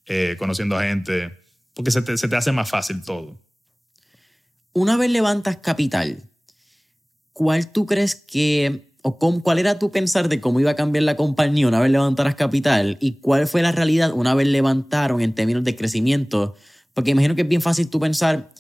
eh, conociendo a gente, porque se te, se te hace más fácil todo. Una vez levantas capital, ¿cuál tú crees que o cuál era tu pensar de cómo iba a cambiar la compañía una vez levantaras capital y cuál fue la realidad una vez levantaron en términos de crecimiento. Porque imagino que es bien fácil tú pensar,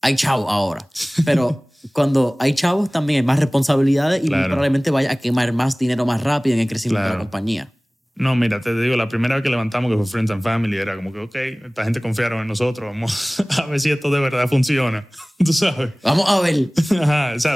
hay chavos ahora, pero cuando hay chavos también hay más responsabilidades y probablemente vaya a quemar más dinero más rápido en el crecimiento de la compañía. No, mira, te digo, la primera vez que levantamos, que fue Friends and Family, era como que, ok, esta gente confiaron en nosotros, vamos a ver si esto de verdad funciona. Tú sabes. Vamos a ver. Ajá, o sea,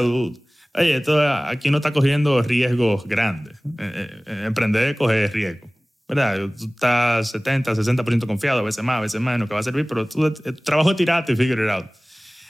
Oye, esto aquí no está cogiendo riesgos grandes. Eh, eh, eh, emprender riesgo. ¿Verdad? Tú estás 70, 60% confiado, a veces más, a veces menos, que va a servir, pero tú, tu trabajo es tirarte y figure it out.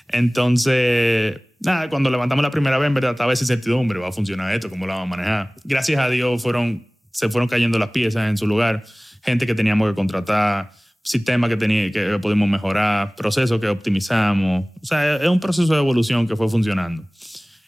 Entonces, nada, cuando levantamos la primera vez, en verdad, estaba esa incertidumbre, va a funcionar esto, cómo lo vamos a manejar. Gracias a Dios fueron, se fueron cayendo las piezas en su lugar, gente que teníamos que contratar, sistemas que, que pudimos mejorar, procesos que optimizamos. O sea, es un proceso de evolución que fue funcionando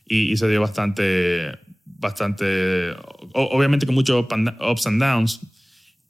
y, se dio bastante, bastante, obviamente con muchos ups and downs,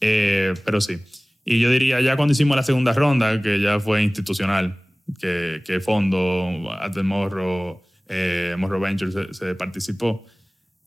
eh, pero sí. Y yo diría, ya cuando hicimos la segunda ronda, que ya fue institucional, que, que Fondo, Adel Morro, eh, Morro Ventures se, participó,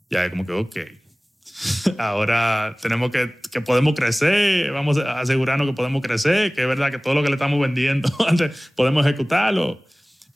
ya como que, ok, ahora tenemos que, que podemos crecer, vamos a asegurarnos que podemos crecer, que es verdad que todo lo que le estamos vendiendo antes podemos ejecutarlo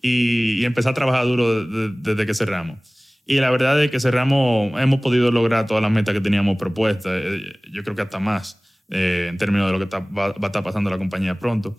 y, empezar a trabajar duro desde que cerramos. Y la verdad es que cerramos, hemos podido lograr todas las metas que teníamos propuestas, eh, yo creo que hasta más, eh, en términos de lo que va, a estar pasando la compañía pronto.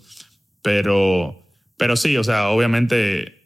Pero, pero sí, o sea, obviamente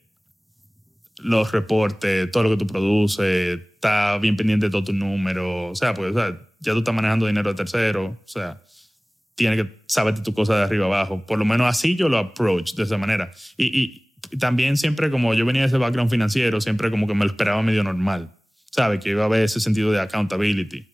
los reportes, todo lo que tú produces, está bien pendiente de todos tus números, o sea, pues, o sea, ya tú estás manejando dinero de tercero, o sea, tienes que saberte tu cosa de arriba abajo. Por lo menos así yo lo approach de esa manera. Y, también siempre como yo venía de ese background financiero, siempre como que me lo esperaba medio normal, ¿sabes? Que iba a haber ese sentido de accountability,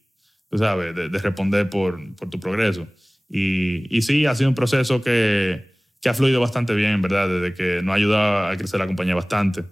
¿sabes? De, responder por, por, tu progreso. Y, y, sí, ha sido un proceso que, que ha fluido bastante bien, ¿verdad? Desde que nos ha ayudado a crecer la compañía bastante.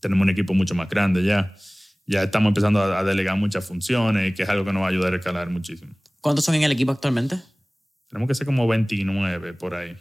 Tenemos un equipo mucho más grande ya. Ya estamos empezando a, a delegar muchas funciones, que es algo que nos va a ayudar a escalar muchísimo. ¿Cuántos son en el equipo actualmente? Tenemos que ser como 29 por ahí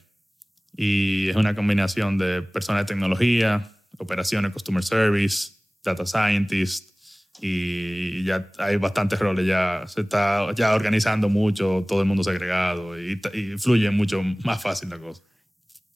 y es una combinación de personas de tecnología, operaciones, customer service, data scientist, y ya hay bastantes roles, ya se está ya organizando mucho, todo el mundo segregado y, y fluye mucho más fácil la cosa.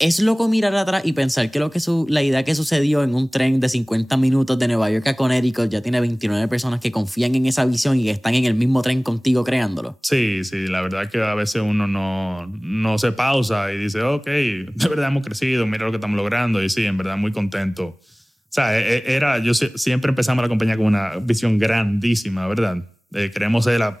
Es loco mirar atrás y pensar que, lo que su, la idea que sucedió en un tren de 50 minutos de Nueva York a Connecticut ya tiene 29 personas que confían en esa visión y que están en el mismo tren contigo creándolo. Sí, sí, la verdad que a veces uno no, no se pausa y dice, ok, de verdad hemos crecido, mira lo que estamos logrando y sí, en verdad muy contento. O sea, e, e, era, yo siempre empezamos la compañía con una visión grandísima, ¿verdad? Eh, queremos ser la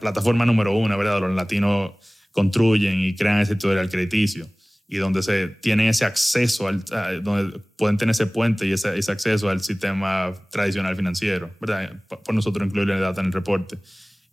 plataforma número uno, ¿verdad? Los latinos construyen y crean ese tutorial crediticio y donde se tienen ese acceso, al, donde pueden tener ese puente y ese, ese, acceso al sistema tradicional financiero, ¿verdad? Por nosotros incluir la data en el reporte.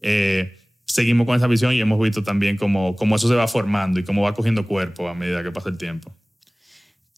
Eh, seguimos con esa visión y hemos visto también cómo, cómo eso se va formando y cómo va cogiendo cuerpo a medida que pasa el tiempo.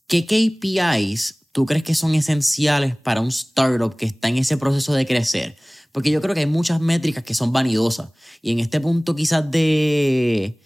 ¿Qué KPIs tú crees que son esenciales para un startup que está en ese proceso de crecer? Porque yo creo que hay muchas métricas que son vanidosas y en este punto quizás de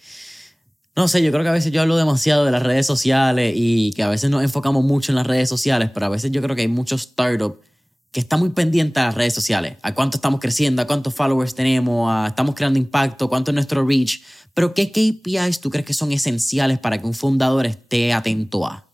no sé, yo creo que a veces yo hablo demasiado de las redes sociales y que a veces nos enfocamos mucho en las redes sociales, pero a veces yo creo que hay muchos startups que están muy pendientes a las redes sociales, a cuánto estamos creciendo, a cuántos followers tenemos, a estamos creando impacto, cuánto es nuestro reach. Pero ¿qué KPIs tú crees que son esenciales para que un fundador esté atento a?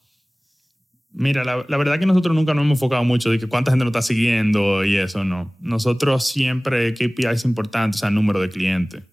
Mira, la, la, verdad que nosotros nunca nos hemos enfocado mucho de que cuánta gente nos está siguiendo y eso, no. Nosotros siempre KPIs importantes, o sea, el número de clientes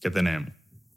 que tenemos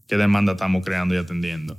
qué demanda estamos creando y atendiendo.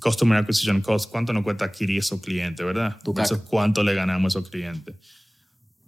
Customer Acquisition Cost, cuánto nos cuesta adquirir esos clientes, ¿verdad? Eso cuánto le ganamos a esos clientes.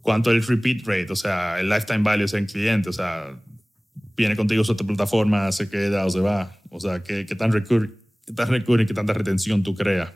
Cuánto el repeat rate, o sea, el lifetime value de ese cliente, o sea, viene contigo a tu plataforma, se queda o se va. O sea, qué, qué tan recurre, qué tan recurre, qué tanta retención tú creas.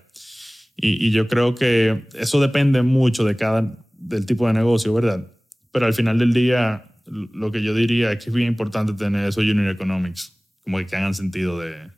Y, y, yo creo que eso depende mucho de cada, del tipo de negocio, ¿verdad? Pero al final del día, lo que yo diría es que es bien importante tener esos unit economics como que hagan sentido de,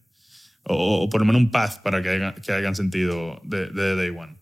o, por lo menos un path para que, hagan, que hagan sentido de, de, day one.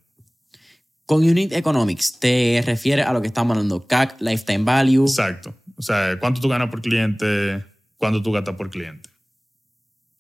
Con Unit Economics, ¿te refieres a lo que estamos hablando? CAC, Lifetime Value. Exacto. O sea, ¿cuánto tú ganas por cliente? ¿Cuánto tú gastas por cliente?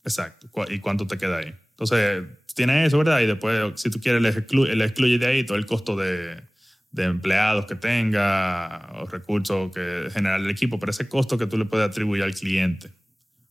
Exacto. ¿Y cuánto te queda ahí? Entonces, tienes eso, ¿verdad? Y después, si tú quieres, le excluye, le excluye de ahí todo el costo de, de empleados que tenga o recursos que genera el equipo, pero ese costo que tú le puedes atribuir al cliente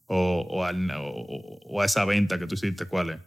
o, a esa venta que tú hiciste, ¿cuál es?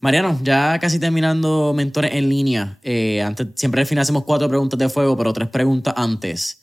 Mariano, ya casi terminando mentores en línea. Eh, antes, siempre al final hacemos cuatro preguntas de fuego, pero tres preguntas antes.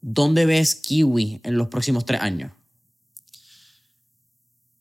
¿Dónde ves Kiwi en los próximos tres años?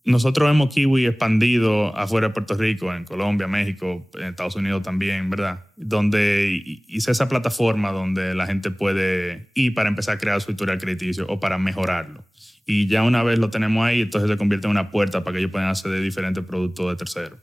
Nosotros vemos Kiwi expandido afuera de Puerto Rico, en Colombia, México, en Estados Unidos también, ¿verdad? Donde hice esa plataforma donde la gente puede ir para empezar a crear su historial crediticio o para mejorarlo. Y ya una vez lo tenemos ahí, entonces se convierte en una puerta para que ellos puedan hacer de diferentes productos de terceros.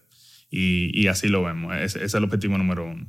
Y, y, así lo vemos. Ese, ese, es el objetivo número uno.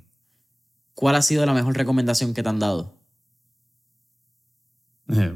¿Cuál ha sido la mejor recomendación que te han dado? Eh,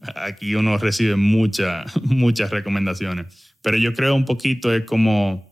aquí uno recibe muchas, muchas recomendaciones. Pero yo creo un poquito es como...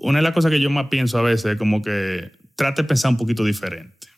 Una de las cosas que yo más pienso a veces es como que trate de pensar un poquito diferente.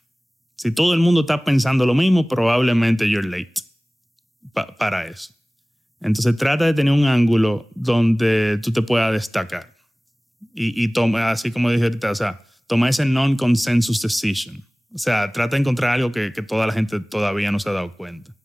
Si todo el mundo está pensando lo mismo, probablemente you're late para eso. Entonces trata de tener un ángulo donde tú te puedas destacar. Y, y toma, así como dije ahorita, o sea, toma ese non-consensus decision. O sea, trata de encontrar algo que, que, toda la gente todavía no se ha dado cuenta.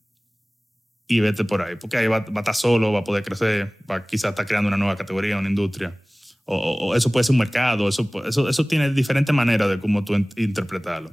Y vete por ahí, porque ahí va, va a estar solo, va a poder crecer, va quizás estar creando una nueva categoría, una industria. O, o, eso puede ser un mercado, eso, eso, eso tiene diferentes maneras de cómo tú interpretarlo.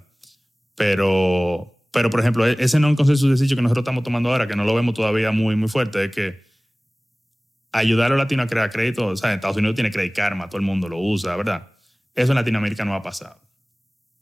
Pero, pero, por ejemplo, e-, ese no consenso sencillo que nosotros estamos tomando ahora, que no lo vemos todavía muy, muy fuerte, es que ayudar a los latinos a crear crédito, o sea, en Estados Unidos tiene Credit Karma, todo el mundo lo usa, ¿verdad? Eso en Latinoamérica no ha pasado.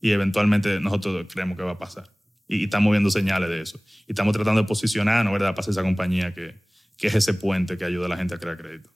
Y eventualmente nosotros creemos que va a pasar. Y, estamos viendo señales de eso. Y estamos tratando de posicionarnos, ¿verdad?, para esa compañía que, que es ese puente que ayuda a la gente a crear crédito.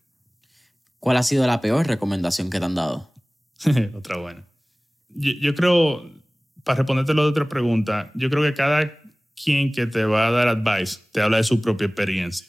¿Cuál ha sido la peor recomendación que te han dado? Otra buena. Yo, yo creo, para responderte la otra pregunta, yo creo que cada quien que te va a dar advice te habla de su propia experiencia.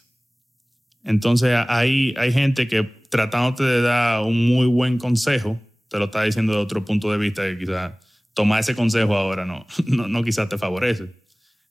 Entonces hay, hay gente que tratándote de dar un muy buen consejo, te lo está diciendo de otro punto de vista que quizás tomar ese consejo ahora no, no, no quizás te favorece.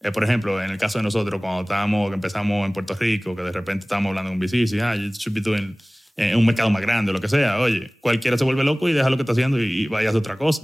Eh, por ejemplo, en el caso de nosotros, cuando estábamos, que empezamos en Puerto Rico, que de repente estábamos hablando con y ah, you should be doing en un mercado más grande, o lo que sea. Oye, cualquiera se vuelve loco y deja lo que está haciendo y, y vaya a otra cosa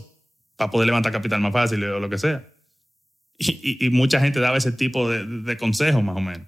para poder levantar capital más fácil o lo que sea. Y, y, mucha gente daba ese tipo de, de consejos, más o menos.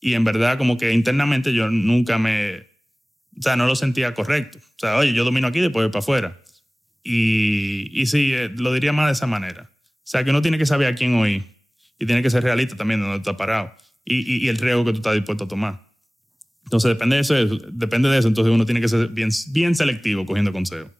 Y en verdad, como que internamente yo nunca me. O sea, no lo sentía correcto. O sea, oye, yo domino aquí, después voy para afuera. Y, y sí, eh, lo diría más de esa manera. O sea, que uno tiene que saber a quién oír. Y tiene que ser realista también de donde está parado. Y, y, el riesgo que tú estás dispuesto a tomar. Entonces, depende de eso. Depende de eso entonces uno tiene que ser bien, bien selectivo cogiendo consejos.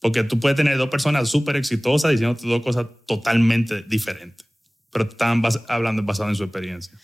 Porque tú puedes tener dos personas súper exitosas diciéndote dos cosas totalmente diferentes, pero están hablando basado en su experiencia.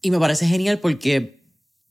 Y me parece genial porque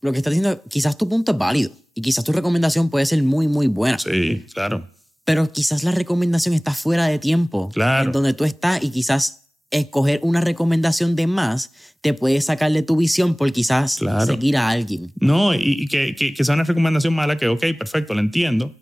lo que estás diciendo, quizás tu punto es válido y quizás tu recomendación puede ser muy, muy buena. Sí, claro. Pero quizás la recomendación está fuera de tiempo. Claro. En donde tú estás y quizás escoger una recomendación de más te puede sacar de tu visión por quizás seguir a alguien. No, y, que, que, que, sea una recomendación mala que, ok, perfecto, lo entiendo,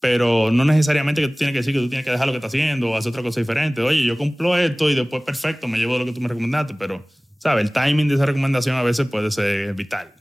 pero no necesariamente que tú tienes que decir que tú tienes que dejar lo que estás haciendo o hacer otra cosa diferente. Oye, yo cumplo esto y después perfecto, me llevo lo que tú me recomendaste, pero, ¿sabes? El timing de esa recomendación a veces puede ser vital.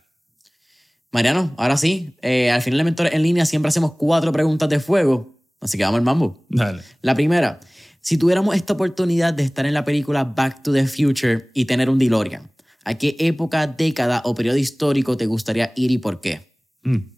Mariano, ahora sí, eh, al final de Mentores en línea siempre hacemos cuatro preguntas de fuego, así que vamos al mambo. Dale. La primera, si tuviéramos esta oportunidad de estar en la película Back to the Future y tener un DeLorean, ¿a qué época, década o periodo histórico te gustaría ir y por qué? Mm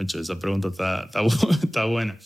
esa pregunta está, está, buena.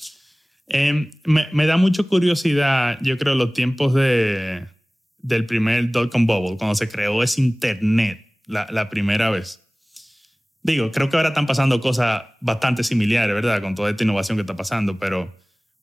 Em, me, da mucha curiosidad, yo creo, los tiempos de, del primer dot-com bubble, cuando se creó ese internet la, la, primera vez. Digo, creo que ahora están pasando cosas bastante similares, ¿verdad? Con toda esta innovación que está pasando, pero,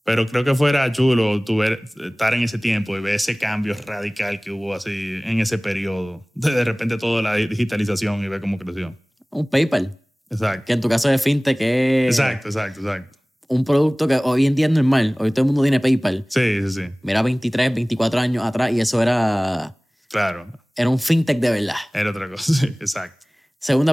pero creo que fuera chulo tu estar en ese tiempo y ver ese cambio radical que hubo así en ese periodo. De, de repente toda la digitalización y ver cómo creció. Un PayPal. Exacto. Que en tu caso de fintech es... Exacto, exacto, exacto. Un producto que hoy en día es normal. Hoy todo el mundo tiene PayPal. Sí, sí, sí. Mira 23, 24 años atrás y eso era... Claro. Era un fintech de verdad. Era otra cosa, sí, exacto. Segunda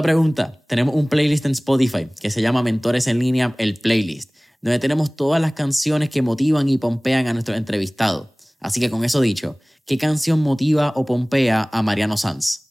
pregunta. Tenemos un playlist en Spotify que se llama Mentores en línea, el playlist, donde tenemos todas las canciones que motivan y pompean a nuestros entrevistados. Así que con eso dicho, ¿qué canción motiva o pompea a Mariano Sanz?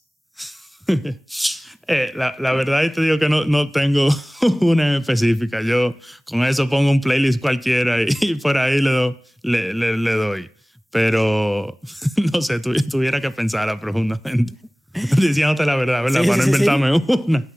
Eh, la, la, verdad, y te digo que no, no tengo una específica. Yo con eso pongo un playlist cualquiera y, por ahí le, do, le, le, doy. Pero no sé, tuviera que pensar profundamente. Diciéndote la verdad, ¿verdad? Para no inventarme una.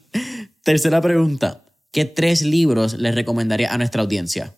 Tercera pregunta. ¿Qué tres libros les recomendaría a nuestra audiencia?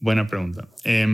Buena pregunta. Eh,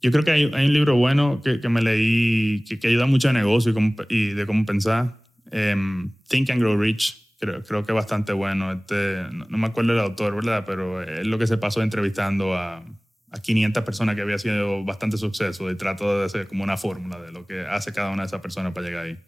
yo creo que hay, un libro bueno que, que me leí que, ayuda mucho a negocio y, de cómo pensar. Em, Think and Grow Rich, creo, creo que es bastante bueno. Este, no, me acuerdo el autor, ¿verdad? Pero es lo que se pasó entrevistando a, a 500 personas que había sido bastante suceso y trato de hacer como una fórmula de lo que hace cada una de esas personas para llegar ahí.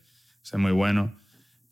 es muy bueno.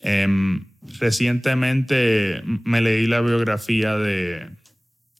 Em, recientemente me leí la biografía de,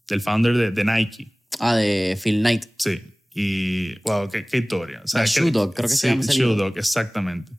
del founder de, de Nike. Ah, de Phil Knight. Sí. Y, wow, qué, qué historia. O sea, Shoe Dog, creo que se llama Shoe Dog, exactamente.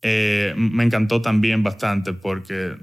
Eh, me encantó también bastante porque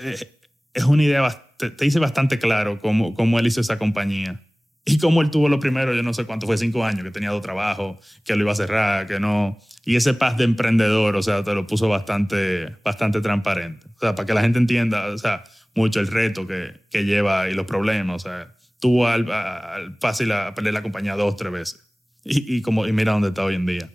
eh, es una idea, te, te dice bastante claro cómo, cómo él hizo esa compañía. Y cómo él tuvo lo primero, yo no sé cuánto fue, cinco años, que tenía dos trabajos, que lo iba a cerrar, que no. Y ese paz de emprendedor, o sea, te lo puso bastante, bastante transparente. O sea, para que la gente entienda, o sea, mucho el reto que, que lleva y los problemas. O sea, tuvo al, al fácil a perder la compañía dos, tres veces. Y, y, como, y mira dónde está hoy en día.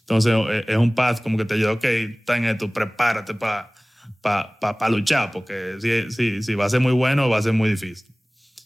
Entonces eh, es un path como que te ayuda, ok, está en esto, prepárate para pa, pa, luchar, porque si, si, si va a ser muy bueno, va a ser muy difícil.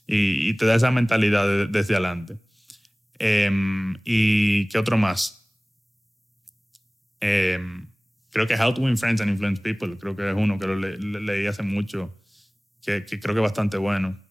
Y, y te da esa mentalidad desde adelante. Em, ¿Y qué otro más? Em, creo que How to Win Friends and Influence People, creo que es uno que lo leí hace mucho, que, que creo que es bastante bueno.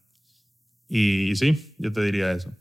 Y, sí, yo te diría eso.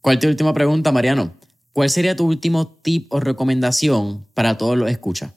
¿Cuál es tu última pregunta, Mariano? ¿Cuál sería tu último tip o recomendación para todos los escucha?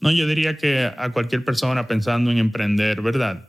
No, yo diría que a cualquier persona pensando en emprender, ¿verdad?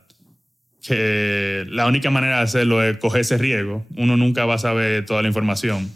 Que la única manera de hacerlo es coger ese riesgo. Uno nunca va a saber toda la información,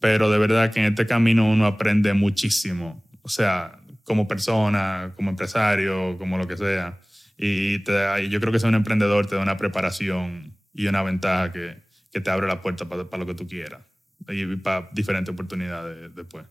pero de verdad que en este camino uno aprende muchísimo. O sea, como persona, como empresario, como lo que sea. Y te yo creo que ser un emprendedor te da una preparación y una ventaja que, que te abre la puerta para, para, lo que tú quieras y para diferentes oportunidades después.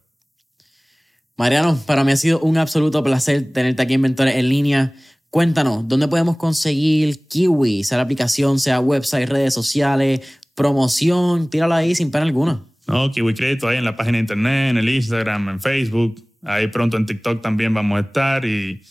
Mariano, para mí ha sido un absoluto placer tenerte aquí en Mentores en línea. Cuéntanos, ¿dónde podemos conseguir Kiwi? Sea la aplicación, sea website, redes sociales, promoción, tírala ahí sin pena alguna. No, Kiwi Crédito ahí en la página de internet, en el Instagram, en Facebook. Ahí pronto en TikTok también vamos a estar y,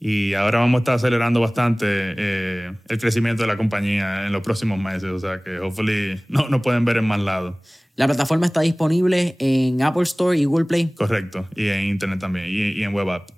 y ahora vamos a estar acelerando bastante eh, el crecimiento de la compañía en los próximos meses. O sea que hopefully no, no pueden ver en más lados. La plataforma está disponible en Apple Store y Google Play. Correcto. Y en Internet también. Y, y en web app.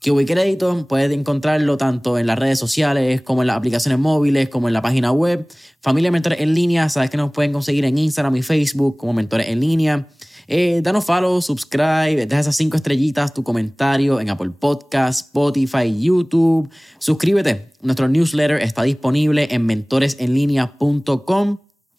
Kiwi Crédito puedes encontrarlo tanto en las redes sociales como en las aplicaciones móviles como en la página web. Familia Mentores en línea, sabes que nos pueden conseguir en Instagram y Facebook como Mentores en línea. Eh, danos follow, subscribe, deja esas cinco estrellitas, tu comentario en Apple Podcast, Spotify, YouTube. Suscríbete. Nuestro newsletter está disponible en mentoresenlinea.com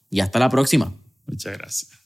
y hasta la próxima. Muchas gracias.